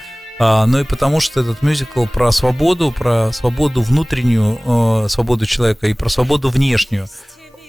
но и потому, что этот мюзикл про свободу, про свободу внутреннюю, э, свободу человека и про свободу внешнюю.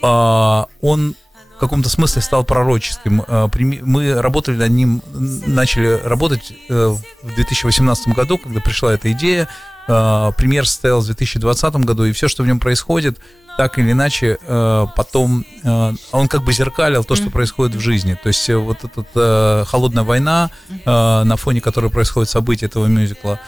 А, он в каком-то смысле стал пророческим. А, мы работали над ним, начали работать э, в 2018 году, когда пришла эта идея. Пример состоял в 2020 году, и все, что в нем происходит, так или иначе э, потом э, он как бы зеркалил то, что происходит в жизни. То есть э, вот эта холодная война, на фоне которой происходят события этого мюзикла,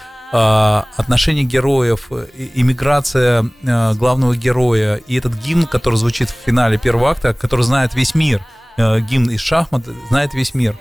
отношения героев, иммиграция главного героя и этот гимн, который звучит в финале первого акта, который знает весь мир, гимн из шахмат знает весь мир.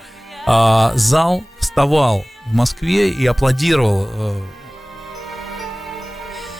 А зал вставал в Москве и аплодировал.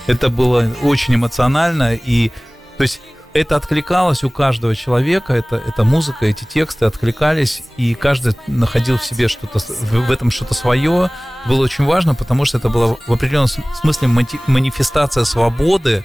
Это было очень эмоционально и то есть это откликалось у каждого человека, это, это музыка, эти тексты откликались, и каждый находил в себе что-то, в, в этом что-то свое. Было очень важно, потому что это было в определенном смысле манифестация свободы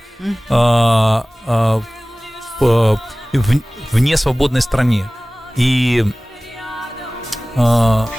а, а, в, в, несвободной стране. И а,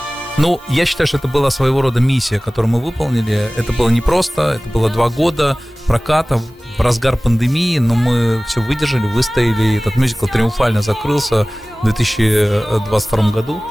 ну, я считаю, что это была своего рода миссия, которую мы выполнили. Это было непросто, это было два года проката в разгар пандемии, но мы все выдержали, выстояли. Этот мюзикл триумфально закрылся в 2022 году.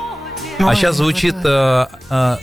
а сейчас звучит а, а,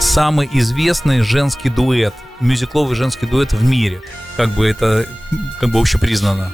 самый известный женский дуэт, мюзикловый женский дуэт в мире. Как бы это как бы общепризнано.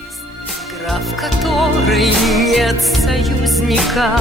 В которой нет союзника,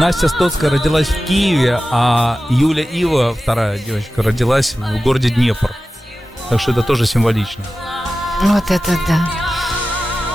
Настя Стоцкая родилась в Киеве, а Юля Ива, вторая девочка, родилась в городе Днепр. Так что это тоже символично. Вот это да.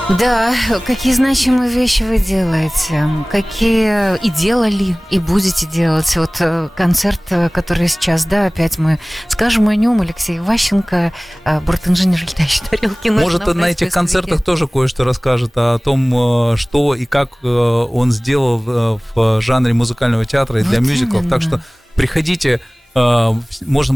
Да, какие значимые вещи вы делаете, какие и делали, и будете делать. Вот э, концерт, э, который сейчас, да, опять мы скажем о нем, Алексей Ващенко, э, бортинженер летающей тарелки. Может, на этих концертах тоже кое-что расскажет о том, что и как он сделал в жанре музыкального театра и для вот мюзиклов. Именно. Так что приходите, можно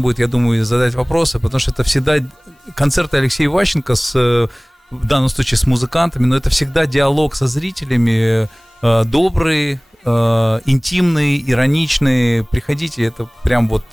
будет, я думаю, задать вопросы, потому что это всегда концерты Алексея Ващенко с в данном случае с музыкантами, но это всегда диалог со зрителями, а, добрый, а, интимный, ироничный. Приходите, это прям вот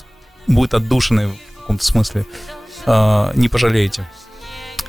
будет отдушенный в каком-то смысле. Не пожалеете.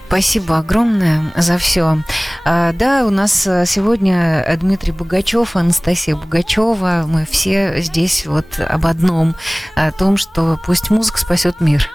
Спасибо огромное за все. А, да, у нас э, сегодня Дмитрий Богачев, Анастасия Богачева. Мы все здесь вот об одном, о том, что пусть музыка спасет мир.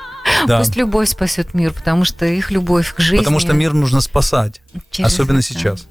Да. Пусть любовь спасет мир, потому что их любовь к жизни. Потому что мир нужно спасать, Через особенно это. сейчас.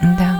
Да.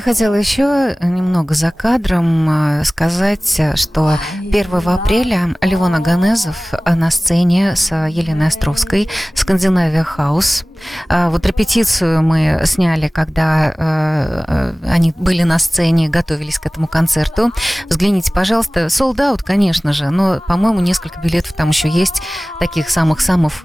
Я хотела еще немного за кадром э, сказать, что 1 апреля Леон Аганезов на сцене с Еленой Островской «Скандинавия Хаус». А, вот репетицию мы сняли, когда э, они были на сцене, готовились к этому концерту. Взгляните, пожалуйста, sold out, конечно же, но, по-моему, несколько билетов там еще есть, таких самых-самых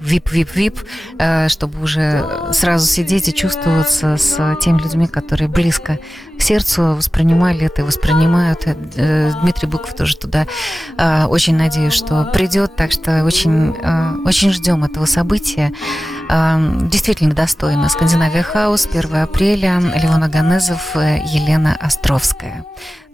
VIP-VIP-VIP, чтобы уже сразу сидеть и чувствоваться с теми людьми, которые близко к сердцу воспринимали это и воспринимают. Э, Дмитрий Быков тоже туда э, очень надеюсь, что придет, так что очень, э, очень ждем этого события. Действительно достойно. Скандинавия Хаус, 1 апреля, Левон Аганезов, Елена Островская.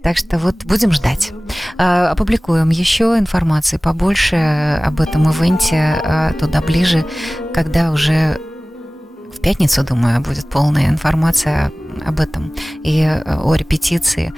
Так что вот будем ждать. Опубликуем еще информации побольше об этом ивенте туда ближе, когда уже пятницу, думаю, будет полная информация об этом и э, о репетиции.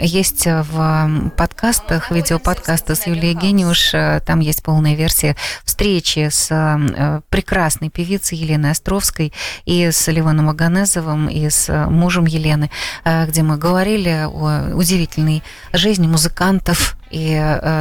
Есть в подкастах, видеоподкасты с Юлией Гениуш, э, там есть полная версия встречи с э, прекрасной певицей Еленой Островской и с Ливаном Аганезовым, и с мужем Елены, где мы говорили о удивительной жизни музыкантов и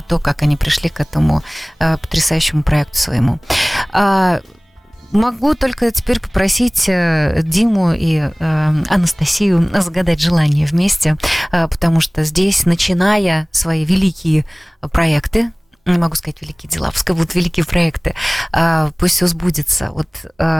то, как они пришли к этому потрясающему проекту своему. А, Могу только теперь попросить э, Диму и э, Анастасию загадать желание вместе, э, потому что здесь, начиная свои великие проекты, не могу сказать великие дела, пускай будут великие проекты, пусть все сбудется. Вот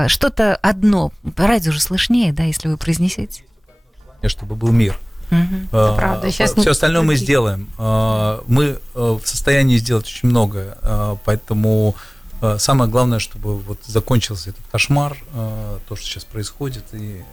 что-то одно, по радио же слышнее, да, если вы произнесете. Чтобы был мир. Угу, это правда. Сейчас все остальное мы сделаем. Мы в состоянии сделать очень многое, поэтому самое главное, чтобы вот закончился этот кошмар, э, то, что сейчас происходит, и э,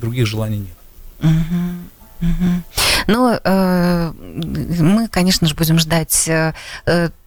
других желаний нет. Ну, э, мы, конечно же, будем ждать э,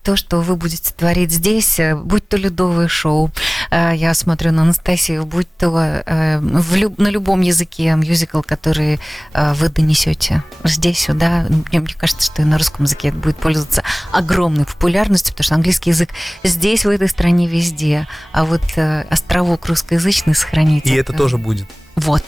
то, что вы будете творить здесь, будь то ледовое шоу, э, я смотрю на Анастасию, будь то э, в люб, на любом языке мюзикл, который э, вы донесете здесь, сюда. Мне, мне кажется, что и на русском языке это будет пользоваться огромной популярностью, потому что английский язык здесь, в этой стране, везде. А вот э, островок русскоязычный сохранить. И это, это тоже будет. Вот.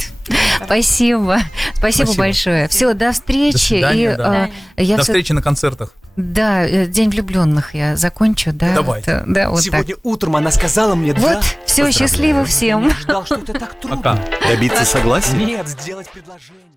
Спасибо. Спасибо. Спасибо большое. Все, до встречи. До свидания, и, да. э, я до все... встречи на концертах. Да, э, День влюбленных я закончу, да. Давай. Вот, да, вот Сегодня так. утром она сказала мне вот, да. все, счастливо всем. Я ждал, что это так трудно. Пока. Добиться согласия? Нет, сделать предложение.